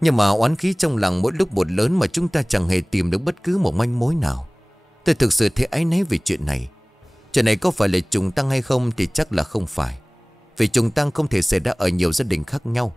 Nhưng mà oán khí trong lòng mỗi lúc một lớn Mà chúng ta chẳng hề tìm được bất cứ một manh mối nào. Tôi thực sự thấy áy náy về chuyện này. Chuyện này có phải là trùng tăng hay không Thì chắc là không phải. Vì trùng tăng không thể xảy ra ở nhiều gia đình khác nhau.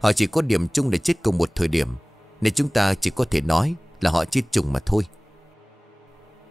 Họ chỉ có điểm chung để chết cùng một thời điểm, Nên chúng ta chỉ có thể nói Là họ chết chung mà thôi.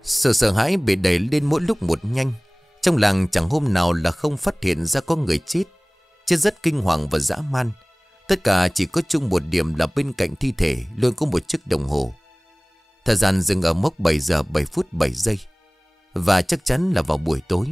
Sự sợ hãi bị đẩy lên mỗi lúc một nhanh, Trong làng chẳng hôm nào là không phát hiện ra có người chết. Chết rất kinh hoàng và dã man. Tất cả chỉ có chung một điểm là bên cạnh thi thể Luôn có một chiếc đồng hồ. Thời gian dừng ở mốc 7 giờ 7 phút 7 giây, Và chắc chắn là vào buổi tối.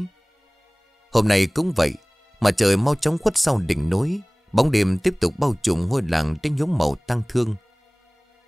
Hôm nay cũng vậy, Mà trời mau chóng khuất sau đỉnh núi Bóng đêm tiếp tục bao trùm ngôi làng Trên nhóm màu tăng thương.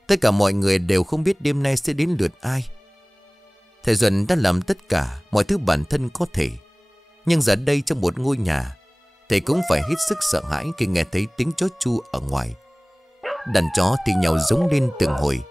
Tất cả mọi người đều không biết đêm nay sẽ đến lượt ai. Thầy Duẩn đã làm tất cả Mọi thứ bản thân có thể. Nhưng giờ đây trong một ngôi nhà, Thầy cũng phải hết sức sợ hãi Khi nghe thấy tiếng chó chu ở ngoài. Đàn chó thì nhau giống lên từng hồi,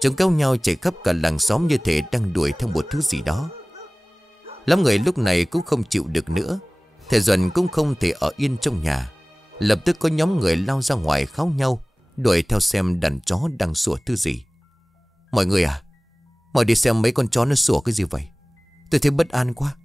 Chúng kéo nhau chạy khắp cả làng xóm Như thể đang đuổi theo một thứ gì đó. Lắm người lúc này cũng không chịu được nữa. Thầy Duẩn cũng không thể ở yên trong nhà. Lập tức có nhóm người lao ra ngoài kháo nhau, Đuổi theo xem đàn chó đang sủa thứ gì. Mọi người à Mọi đi xem mấy con chó nó sủa cái gì vậy. Tôi thấy bất an quá.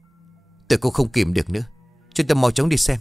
Tôi cũng không kìm được nữa. Chúng ta mau chóng đi xem.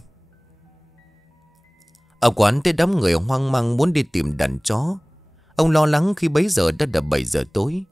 Ở quán tới đám người hoang mang muốn đi tìm đàn chó. Ông lo lắng khi bấy giờ đã là 7 giờ tối.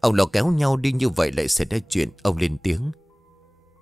Ông lo kéo nhau đi như vậy lại xảy ra chuyện. Ông lên tiếng.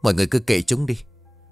Mọi người cứ kệ chúng đi.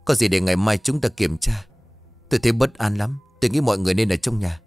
Có gì để ngày mai chúng ta kiểm tra? Tôi thấy bất an lắm. Tôi nghĩ mọi người nên ở trong nhà.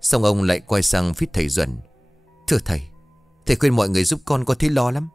Xong ông lại quay sang phía thầy Duẩn. Thưa thầy Thầy khuyên mọi người giúp con có thấy lo lắm.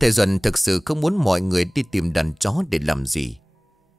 Thầy Duẩn thực sự không muốn mọi người đi tìm đàn chó để làm gì.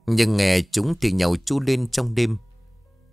Nhưng nghe chúng thì nhau chu lên trong đêm.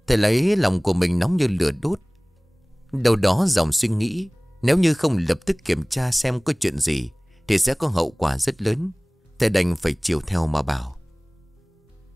Thầy lấy lòng của mình nóng như lửa đốt. Đầu đó dòng suy nghĩ, Nếu như không lập tức kiểm tra xem có chuyện gì Thì sẽ có hậu quả rất lớn. Thầy đành phải chiều theo mà bảo.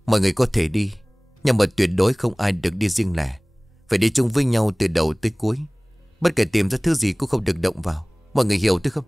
Mọi người có thể đi, Nhưng mà tuyệt đối không ai được đi riêng lẻ. Phải đi chung với nhau từ đầu tới cuối. Bất kể tìm ra thứ gì cũng không được động vào. Mọi người hiểu tôi không?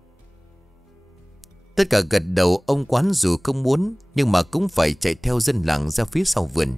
Tất cả gật đầu, ông quán dù không muốn, Nhưng mà cũng phải chạy theo dân làng ra phía sau vườn.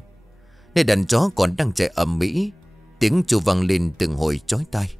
Nơi đàn chó còn đang chạy ầm mỹ Tiếng chu vang lên từng hồi chói tai.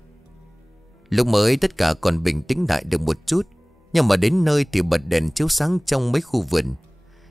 Lúc mới tất cả còn bình tĩnh lại được một chút, Nhưng mà đến nơi thì bật đèn chiếu sáng trong mấy khu vườn.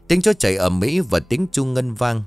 Tiếng chó chạy ở mỹ và tiếng chu ngân vang.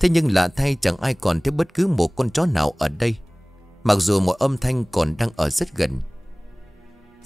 Thế nhưng lạ thay chẳng ai còn thấy bất cứ một con chó nào ở đây. Mặc dù một âm thanh còn đang ở rất gần.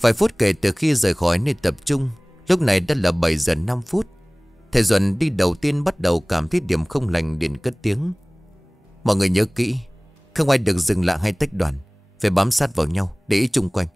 Vài phút kể từ khi rời khỏi nơi tập trung, Lúc này đã là 7 giờ 5 phút. Thầy Duẩn đi đầu tiên bắt đầu cảm thấy điểm không lành điện cất tiếng. Mọi người nhớ kỹ, Không ai được dừng lại hay tách đoàn, Phải bám sát vào nhau để ý chung quanh.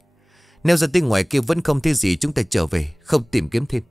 Nếu ra tới ngoài kia vẫn không thấy gì, chúng ta trở về, Không tìm kiếm thêm.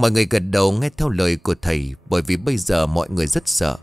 Mọi người gật đầu nghe theo lời của thầy, Bởi vì bây giờ mọi người rất sợ.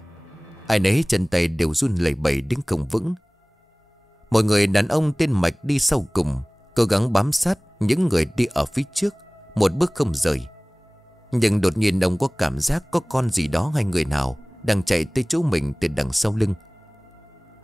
Ai nấy chân tay đều run lẩy bẩy đứng không vững. Mọi người đàn ông tên Mạch đi sau cùng, Cố gắng bám sát những người đi ở phía trước, Một bước không rời. Nhưng đột nhiên ông có cảm giác Có con gì đó hay người nào Đang chạy tới chỗ mình từ đằng sau lưng.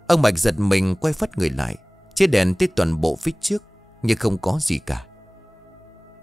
Ông Mạch giật mình quay phát người lại, Chiếc đèn tới toàn bộ phía trước, Nhưng không có gì cả.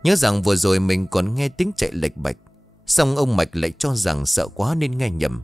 Nhớ rằng vừa rồi mình còn nghe tiếng chạy lệch bạch. Xong ông Mạch lại cho rằng sợ quá nên nghe nhầm.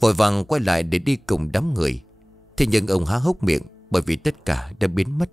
Vội vàng quay lại để đi cùng đám người. Thế nhưng ông há hốc miệng Bởi vì tất cả đã biến mất.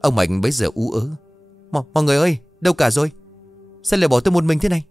Ông mạch bấy giờ ú ớ. M Mọi người ơi, đâu cả rồi? Sao lại bỏ tôi một mình thế này?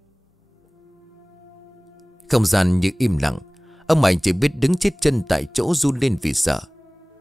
Không gian như im lặng. Ông mạch chỉ biết đứng chết chân tại chỗ run lên vì sợ.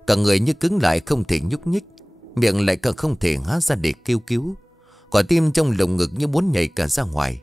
Cả người như cứng lại không thể nhúc nhích. Miệng lại càng không thể há ra để kêu cứu. Quả tim trong lồng ngực như muốn nhảy cả ra ngoài.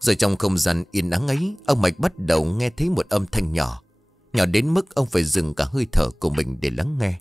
Rồi trong không gian yên ắng ấy, Ông Mạch bắt đầu nghe thấy một âm thanh nhỏ. Nhỏ đến mức ông phải dừng cả hơi thở của mình để lắng nghe.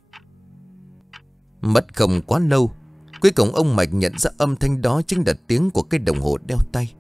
Mất không quá lâu, Cuối cùng ông Mạch nhận ra âm thanh đó chính là tiếng của cái đồng hồ đeo tay.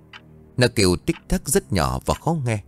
Nó kêu tích tắc rất nhỏ và khó nghe.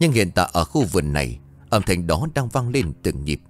Nhưng hiện tại ở khu vườn này, Âm thanh đó đang vang lên từng nhịp.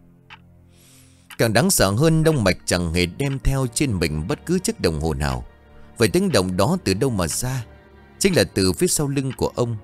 Càng đáng sợ hơn Đông Mạch chẳng hề đem theo trên mình bất cứ chiếc đồng hồ nào. Vậy tiếng động đó từ đâu mà ra? Chính là từ phía sau lưng của ông.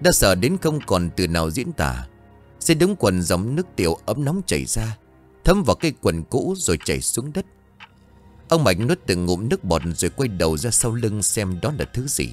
Đã sợ đến không còn từ nào diễn tả. Sẽ đống quần dòng nước tiểu ấm nóng chảy ra, Thấm vào cái quần cũ rồi chảy xuống đất. Ông Mạnh nuốt từng ngụm nước bọt rồi quay đầu ra sau lưng xem đó là thứ gì.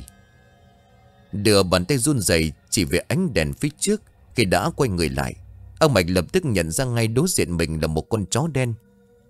Đưa bàn tay run rẩy chỉ về ánh đèn phía trước, Khi đã quay người lại, Ông Mạch lập tức nhận ra ngay đối diện mình là một con chó đen.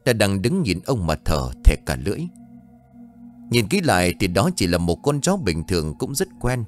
Đã đang đứng nhìn ông mà thở thẻ cả lưỡi. Nhìn kỹ lại thì đó chỉ là một con chó bình thường cũng rất quen,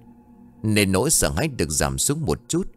Nên nỗi sợ hãi được giảm xuống một chút.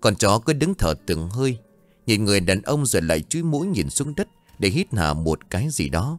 Con chó cứ đứng thở từng hơi, Nhìn người đàn ông rồi lại chúi mũi nhìn xuống đất Để hít hà một cái gì đó.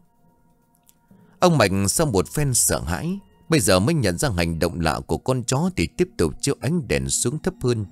Ông Mạnh sau một phen sợ hãi, Bây giờ mới nhận ra hành động lạ của con chó Thì tiếp tục chiếu ánh đèn xuống thấp hơn.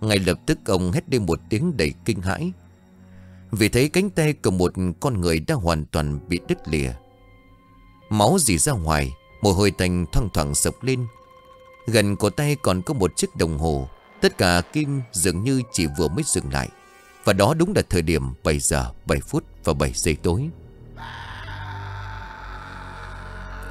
Ngay lập tức ông hét lên một tiếng đầy kinh hãi. Vì thấy cánh tay của một con người đã hoàn toàn bị đứt lìa Máu dì ra ngoài, Mồ hôi tành thoang thoảng sộc lên. Gần cổ tay còn có một chiếc đồng hồ, Tất cả kim dường như chỉ vừa mới dừng lại. Và đó đúng là thời điểm 7 giờ 7 phút và 7 giây tối.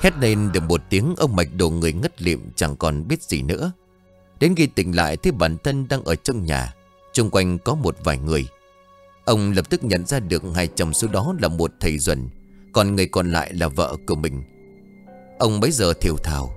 Hét lên được một tiếng, Ông mạch đồ người ngất liệm chẳng còn biết gì nữa. Đến khi tỉnh lại thấy bản thân đang ở trong nhà Trung quanh có một vài người. Ông lập tức nhận ra được hai chồng số đó là một thầy duẩn. Còn người còn lại là vợ của mình. Ông bấy giờ thiểu thào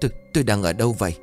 tôi, tôi đang ở đâu vậy?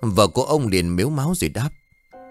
Vợ của ông liền miếu máu rồi đáp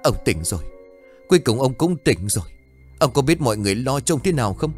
Ông tỉnh rồi Cuối cùng ông cũng tỉnh rồi. Ông có biết mọi người lo trông thế nào không?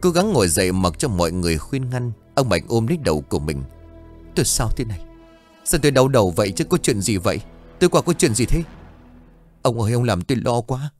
Cố gắng ngồi dậy mặc cho mọi người khuyên ngăn Ông Mạnh ôm lấy đầu của mình. Tôi sao thế này? Sao tôi đau đầu vậy chứ? Có chuyện gì vậy? Tôi qua có chuyện gì thế? Ông ơi ông làm tôi lo quá.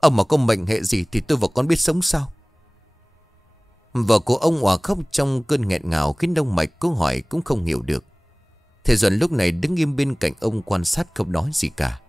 Ông mà có mệnh hệ gì thì tôi và con biết sống sao? Vợ của ông hòa khóc trong cơn nghẹn ngào Khiến đông mạch câu hỏi cũng không hiểu được. Thầy Duẩn lúc này đứng im bên cạnh ông quan sát không nói gì cả.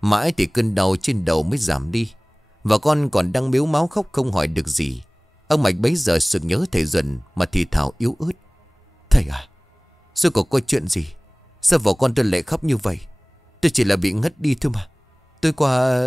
Mãi thì cơn đau trên đầu mới giảm đi, Và con còn đang miếu máu khóc không hỏi được gì. Ông Mạch bấy giờ sực nhớ thầy Duẩn mà thì thảo yếu ớt. Thầy à sư có có chuyện gì? Sao vợ con tôi lại khóc như vậy? Tôi chỉ là bị ngất đi thôi mà. Tôi qua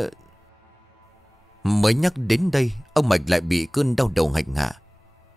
Mới nhắc đến đây, Ông Mạch lại bị cơn đau đầu hành hạ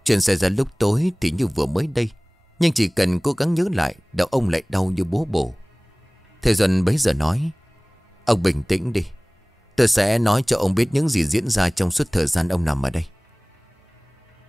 Chuyện xảy ra lúc tối thì như vừa mới đây, Nhưng chỉ cần cố gắng nhớ lại, Đầu ông lại đau như bố bổ. Thầy dần bấy giờ nói, Ông bình tĩnh đi. Tôi sẽ nói cho ông biết những gì diễn ra Trong suốt thời gian ông nằm ở đây.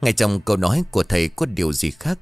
Ngay trong câu nói của thầy có điều gì khác,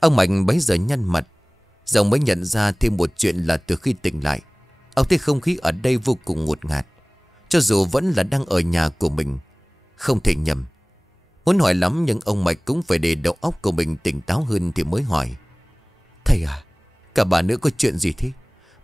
Ông Mạnh bấy giờ nhăn mặt. Dòng mới nhận ra thêm một chuyện là từ khi tỉnh lại, Ông thấy không khí ở đây vô cùng ngột ngạt. Cho dù vẫn là đang ở nhà của mình Không thể nhầm. Muốn hỏi lắm nhưng ông Mạch cũng phải để đầu óc của mình tỉnh táo hơn thì mới hỏi. Thầy à Cả bà nữa có chuyện gì thế?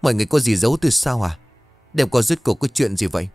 Mọi người có gì giấu tôi sao à? Đêm qua rốt cuộc có chuyện gì vậy?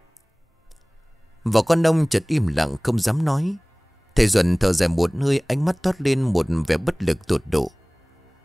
Và con ông chợt im lặng không dám nói. Thầy Duẩn thở dài một hơi ánh mắt toát lên một vẻ bất lực tột độ.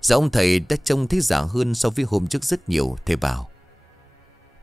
Giờ ông thầy đã trông thấy giả hơn so với hôm trước rất nhiều, thầy bảo.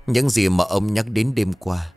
Những gì mà ông nhắc đến đêm qua,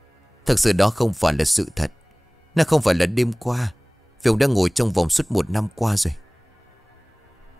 thật sự đó không phải là sự thật. Nó không phải là đêm qua, vì ông đã ngồi trong vòng suốt một năm qua rồi.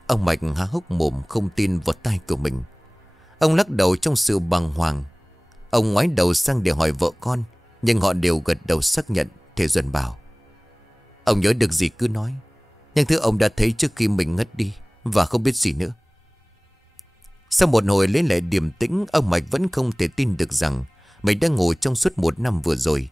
Ông Mạch há hốc mồm không tin vào tay của mình. Ông lắc đầu trong sự bàng hoàng. Ông ngoái đầu sang để hỏi vợ con, nhưng họ đều gật đầu xác nhận, Thế Duân bảo. Ông nhớ được gì cứ nói Nhưng thứ ông đã thấy trước khi mình ngất đi Và không biết gì nữa Sau một hồi lấy lại điềm tĩnh Ông Mạch vẫn không thể tin được rằng mình đang ngồi trong suốt một năm vừa rồi.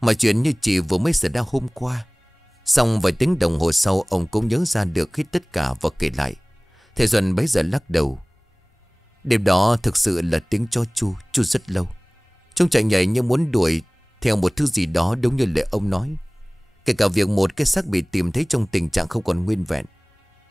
Mà chuyện như chị vừa mới xảy ra hôm qua, Xong vài tiếng đồng hồ sau, Ông cũng nhớ ra được hết tất cả và kể lại. Thầy Duẩn bấy giờ lắc đầu. Đêm đó thực sự là tiếng cho chu Chu rất lâu. Trông chạy nhảy như muốn đuổi Theo một thứ gì đó đúng như lời ông nói. Kể cả việc một cái xác bị tìm thấy trong tình trạng không còn nguyên vẹn.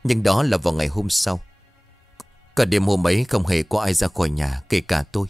Nhưng đó là vào ngày hôm sau. Cả đêm hôm ấy không hề có ai ra khỏi nhà, Kể cả tôi.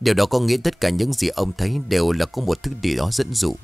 Điều đó có nghĩa tất cả những gì ông thấy Đều là có một thứ gì đó dẫn dụ.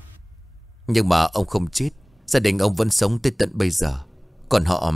Nhưng mà ông không chết, Gia đình ông vẫn sống tới tận bây giờ. Còn họ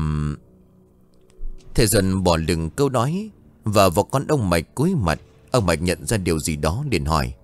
Thầy dần bỏ lừng câu nói Và vào con ông Mạch cúi mặt. Ông Mạch nhận ra điều gì đó liền hỏi,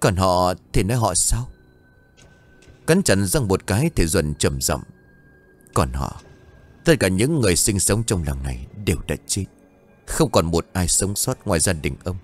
Còn họ thì nói họ sao? Cắn chặt răng một cái thầy Duẩn trầm giọng, Còn họ, Tất cả những người sinh sống trong làng này đều đã chết. Không còn một ai sống sót ngoài gia đình ông.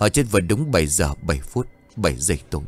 Họ chết vào đúng 7 giờ 7 phút 7 giây tối.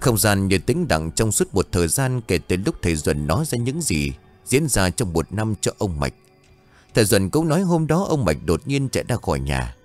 Không gian như tĩnh đặng trong suốt một thời gian Kể từ lúc thầy Duẩn nói ra những gì Diễn ra trong một năm cho ông Mạch. Thầy Duẩn cũng nói hôm đó ông Mạch đột nhiên chạy ra khỏi nhà.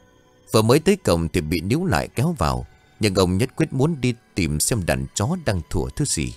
Vừa mới tới cổng thì bị níu lại kéo vào, Nhưng ông nhất quyết muốn đi tìm xem đàn chó đang thủa thứ gì.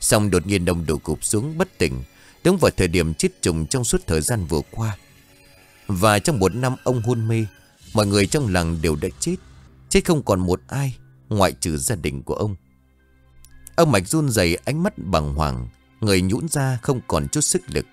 Xong đột nhiên ông đổ cụp xuống bất tỉnh, Đúng vào thời điểm chết trùng trong suốt thời gian vừa qua. Và trong một năm ông hôn mê Mọi người trong làng đều đã chết Chết không còn một ai, Ngoại trừ gia đình của ông. Ông Mạch run rẩy, ánh mắt bằng hoàng, Người nhũn ra không còn chút sức lực.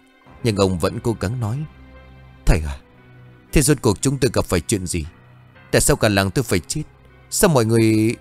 Nhưng ông vẫn cố gắng nói, Thầy à Thế rốt cuộc chúng tôi gặp phải chuyện gì? Tại sao cả làng tôi phải chết? Sao mọi người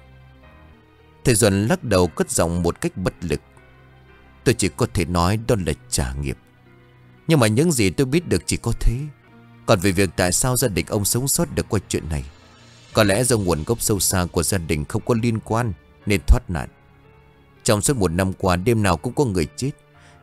Thầy Duẩn lắc đầu cất giọng một cách bất lực. Tôi chỉ có thể nói đó là trả nghiệp. Nhưng mà những gì tôi biết được chỉ có thế. Còn về việc tại sao gia đình ông sống sót được qua chuyện này? Có lẽ do nguồn gốc sâu xa của gia đình không có liên quan, Nên thoát nạn. Trong suốt một năm qua, đêm nào cũng có người chết.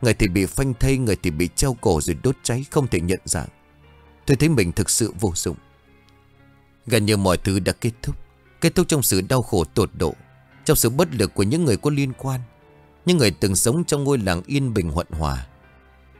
Người thì bị phanh thây, Người thì bị treo cổ rồi đốt cháy, Không thể nhận dạng. Tôi thấy mình thực sự vô dụng. Gần như mọi thứ đã kết thúc. Kết thúc trong sự đau khổ tột độ, Trong sự bất lực của những người có liên quan, Những người từng sống trong ngôi làng yên bình, huận hòa.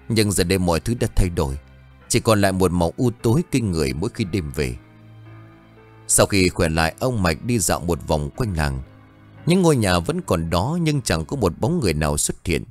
Nhưng giờ đây mọi thứ đã thay đổi. Chỉ còn lại một màu u tối kinh người mỗi khi đêm về. Sau khi khỏe lại, ông Mạch đi dạo một vòng quanh làng. Những ngôi nhà vẫn còn đó nhưng chẳng có một bóng người nào xuất hiện.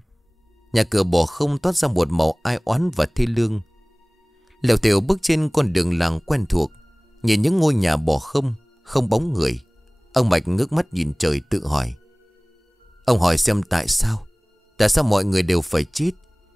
Nhà cửa bỏ không toát ra một màu ai oán và thê lương. Lèo tiểu bước trên con đường làng quen thuộc, Nhìn những ngôi nhà bỏ không Không bóng người. Ông Mạch ngước mắt nhìn trời tự hỏi. Ông hỏi xem tại sao Tại sao mọi người đều phải chết?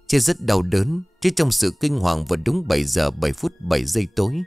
Chết rất đau đớn, Chết trong sự kinh hoàng vào đúng 7 giờ 7 phút 7 giây tối.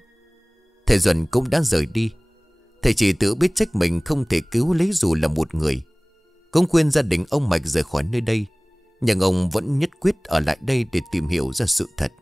Thầy Duẩn cũng đã rời đi. Thầy chỉ tự biết trách mình không thể cứu lấy dù là một người. Cũng khuyên gia đình ông Mạch rời khỏi nơi đây, Nhưng ông vẫn nhất quyết ở lại đây để tìm hiểu ra sự thật,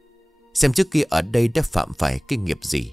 Xem trước kia ở đây đã phạm phải cái nghiệp gì.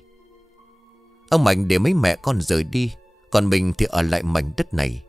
Ông Mạnh để mấy mẹ con rời đi, Còn mình thì ở lại mảnh đất này.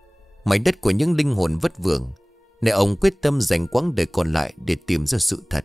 Mảnh đất của những linh hồn vất vưởng nên ông quyết tâm dành quãng đời còn lại Để tìm ra sự thật.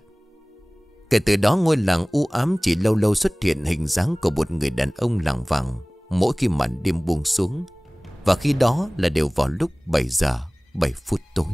Kể từ đó ngôi làng u ám Chỉ lâu lâu xuất hiện hình dáng Của một người đàn ông làng vàng Mỗi khi màn đêm buông xuống. Và khi đó là đều vào lúc 7 giờ 7 phút tối.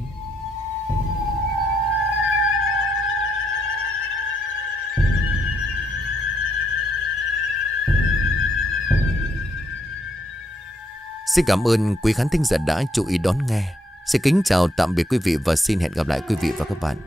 Xin cảm ơn quý khán thính giả đã chú ý đón nghe. Xin kính chào, tạm biệt quý vị và xin hẹn gặp lại quý vị và các bạn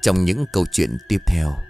trong những câu chuyện tiếp theo.